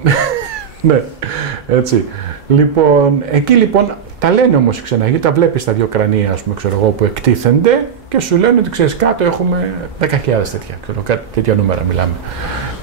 ναι, έτσι. Λοιπόν, εκεί λοιπόν τα λένε όμως οι ξεναγοί, τα βλέπεις τα δύο κρανία, ας πούμε, ξέρω εγώ, που εκτίθενται και σου λένε ότι ξέρεις κάτω έχουμε 10.000 τέτοια, ξέρω, κάτι, τέτοια νούμερα μιλάμε.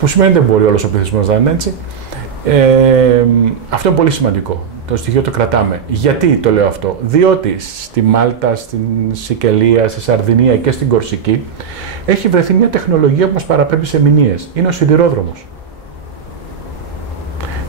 Που σημαίνει δεν μπορεί όλος ο πληθυσμός να είναι έτσι. Ε, αυτό είναι πολύ σημαντικό. Το στοιχείο το κρατάμε. Γιατί το λέω αυτό; Διότι στη Μάλτα, στην Σικελία, στη Σαρδινία και στην Κορσική έχει βρεθεί μια τεχνολογία που μας παραπέμπει σε μηνύες. Είναι ο σιδηρόδρομος.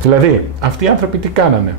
Δηλαδή, αυτοί οι άνθρωποι τι κάνανε;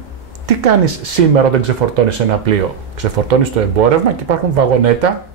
Τι κάνεις σήμερα όταν ξεφορτώνεις ένα πλοίο; Ξεφορτώνεις το εμπόρευμα και υπάρχουν βαγονέτα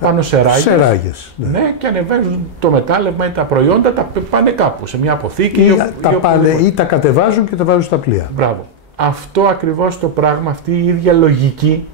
πάνω σε ράγες. Σε ράγες. Ναι. Ναι, και ανεβαίνουν το μετάλλευμα ή τα προϊόντα, τα πάνε κάπου, σε μια αποθήκη. Ή, ή ο- τα ή πάνε, οπουδήποτε. ή τα κατεβάζουν και τα βάζουν στα πλοία. Μπράβο. Αυτό ακριβώς το πράγμα, αυτή η ίδια λογική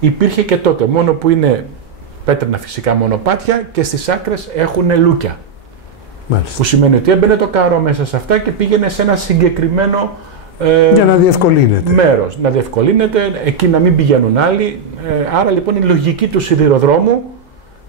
υπήρχε και τότε. Μόνο που είναι πέτρινα φυσικά μονοπάτια και στις άκρες έχουν λούκια. Μάλιστα. Που σημαίνει ότι έμπαινε το κάρο μέσα σε αυτά και πήγαινε σε ένα συγκεκριμένο ε, Για να διευκολύνεται. μέρος. Να διευκολύνεται, εκεί να μην πηγαίνουν άλλοι. Ε, άρα λοιπόν η λογική του σιδηροδρόμου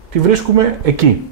τη βρίσκουμε εκεί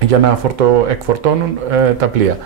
για να φορτω, εκφορτώνουν ε, τα πλοία.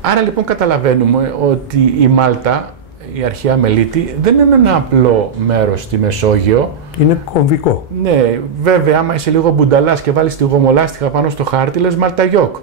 Άρα λοιπόν καταλαβαίνουμε ότι η Μάλτα, η αρχαία Μελίτη, δεν είναι ένα απλό μέρος στη Μεσόγειο. Είναι κομβικό. Ναι, βέβαια, άμα είσαι λίγο μπουνταλάς και βάλεις τη γομολάστιχα πάνω στο χάρτη, λες Μαλταγιόκ.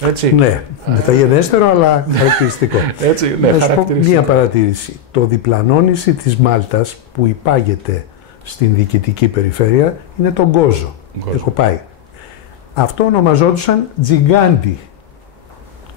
Έτσι, Ναι, μεταγενέστερο αλλά χαρακτηριστικό. έτσι ναι, να σου πω χαρακτηριστικό. μία παρατήρηση. Το διπλανόνισι της Μάλτας που υπάγεται στην διοικητική περιφέρεια είναι το Γκόζο. Γκόζο. Έχω πάει. Αυτό ονομαζόντουσαν τζιγκάντι.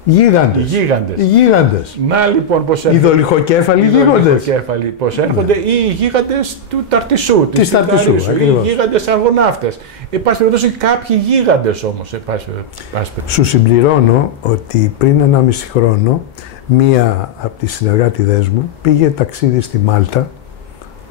Οι Γίγαντες. γίγαντες. Οι γίγαντες. Να λοιπόν πώς Οι έρχονται. δολυχοκέφαλοι οι γίγοντες. δολοφοκέφαλοι πώς έρχονται ή οι γίγαντες του Ταρτισού, Της Ταρτισού, Τιταρίσου, ή οι ακριβώς. γίγαντες αργοναύτες. Υπάρχει περιπτώσει κάποιοι γίγαντες όμως, εν πάση πάση περιπτώσει. Σου συμπληρώνω ότι πριν 1,5 χρόνο μία από τις συνεργάτηδές μου πήγε ταξίδι στη Μάλτα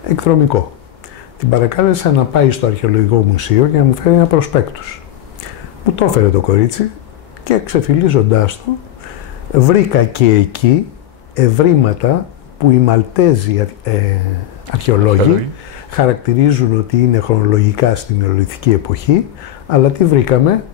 εκδρομικό. Την παρακάλεσα να πάει στο αρχαιολογικό μουσείο για να μου φέρει ένα προσπέκτους. Μου το έφερε το κορίτσι και ξεφυλίζοντάς του βρήκα και εκεί ευρήματα που οι Μαλτέζοι ε, αρχαιολόγοι Αρχαιολόγοι. χαρακτηρίζουν ότι είναι χρονολογικά στην νεολιθική εποχή, αλλά τι βρήκαμε,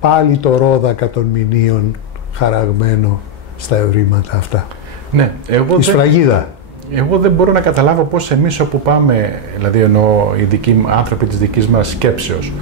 πάλι το ρόδακα των μηνύων χαραγμένο στα ευρήματα αυτά. Ναι, εγώ Η δεν, σφραγίδα. εγώ δεν μπορώ να καταλάβω πώς εμείς όπου πάμε, δηλαδή εννοώ οι δικοί, άνθρωποι της δικής μας σκέψεως,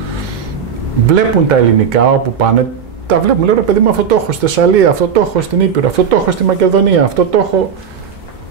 βλέπουν τα ελληνικά όπου πάνε, τα βλέπουν, λέω ρε παιδί μου αυτό το έχω στη Θεσσαλία, αυτό το έχω στην Ήπειρο, αυτό το έχω στη Μακεδονία, αυτό το έχω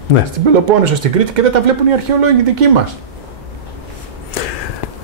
Ναι. στην Πελοπόννησο, στην Κρήτη και δεν τα βλέπουν οι αρχαιολόγοι δικοί μας.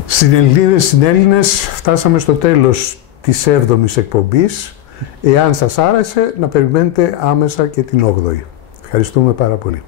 Συνελληνίδες, συνέλληνες, φτάσαμε στο τέλος της 7ης εκπομπής. Εάν σας άρεσε, να περιμένετε άμεσα και την 8η. Ευχαριστούμε πάρα πολύ.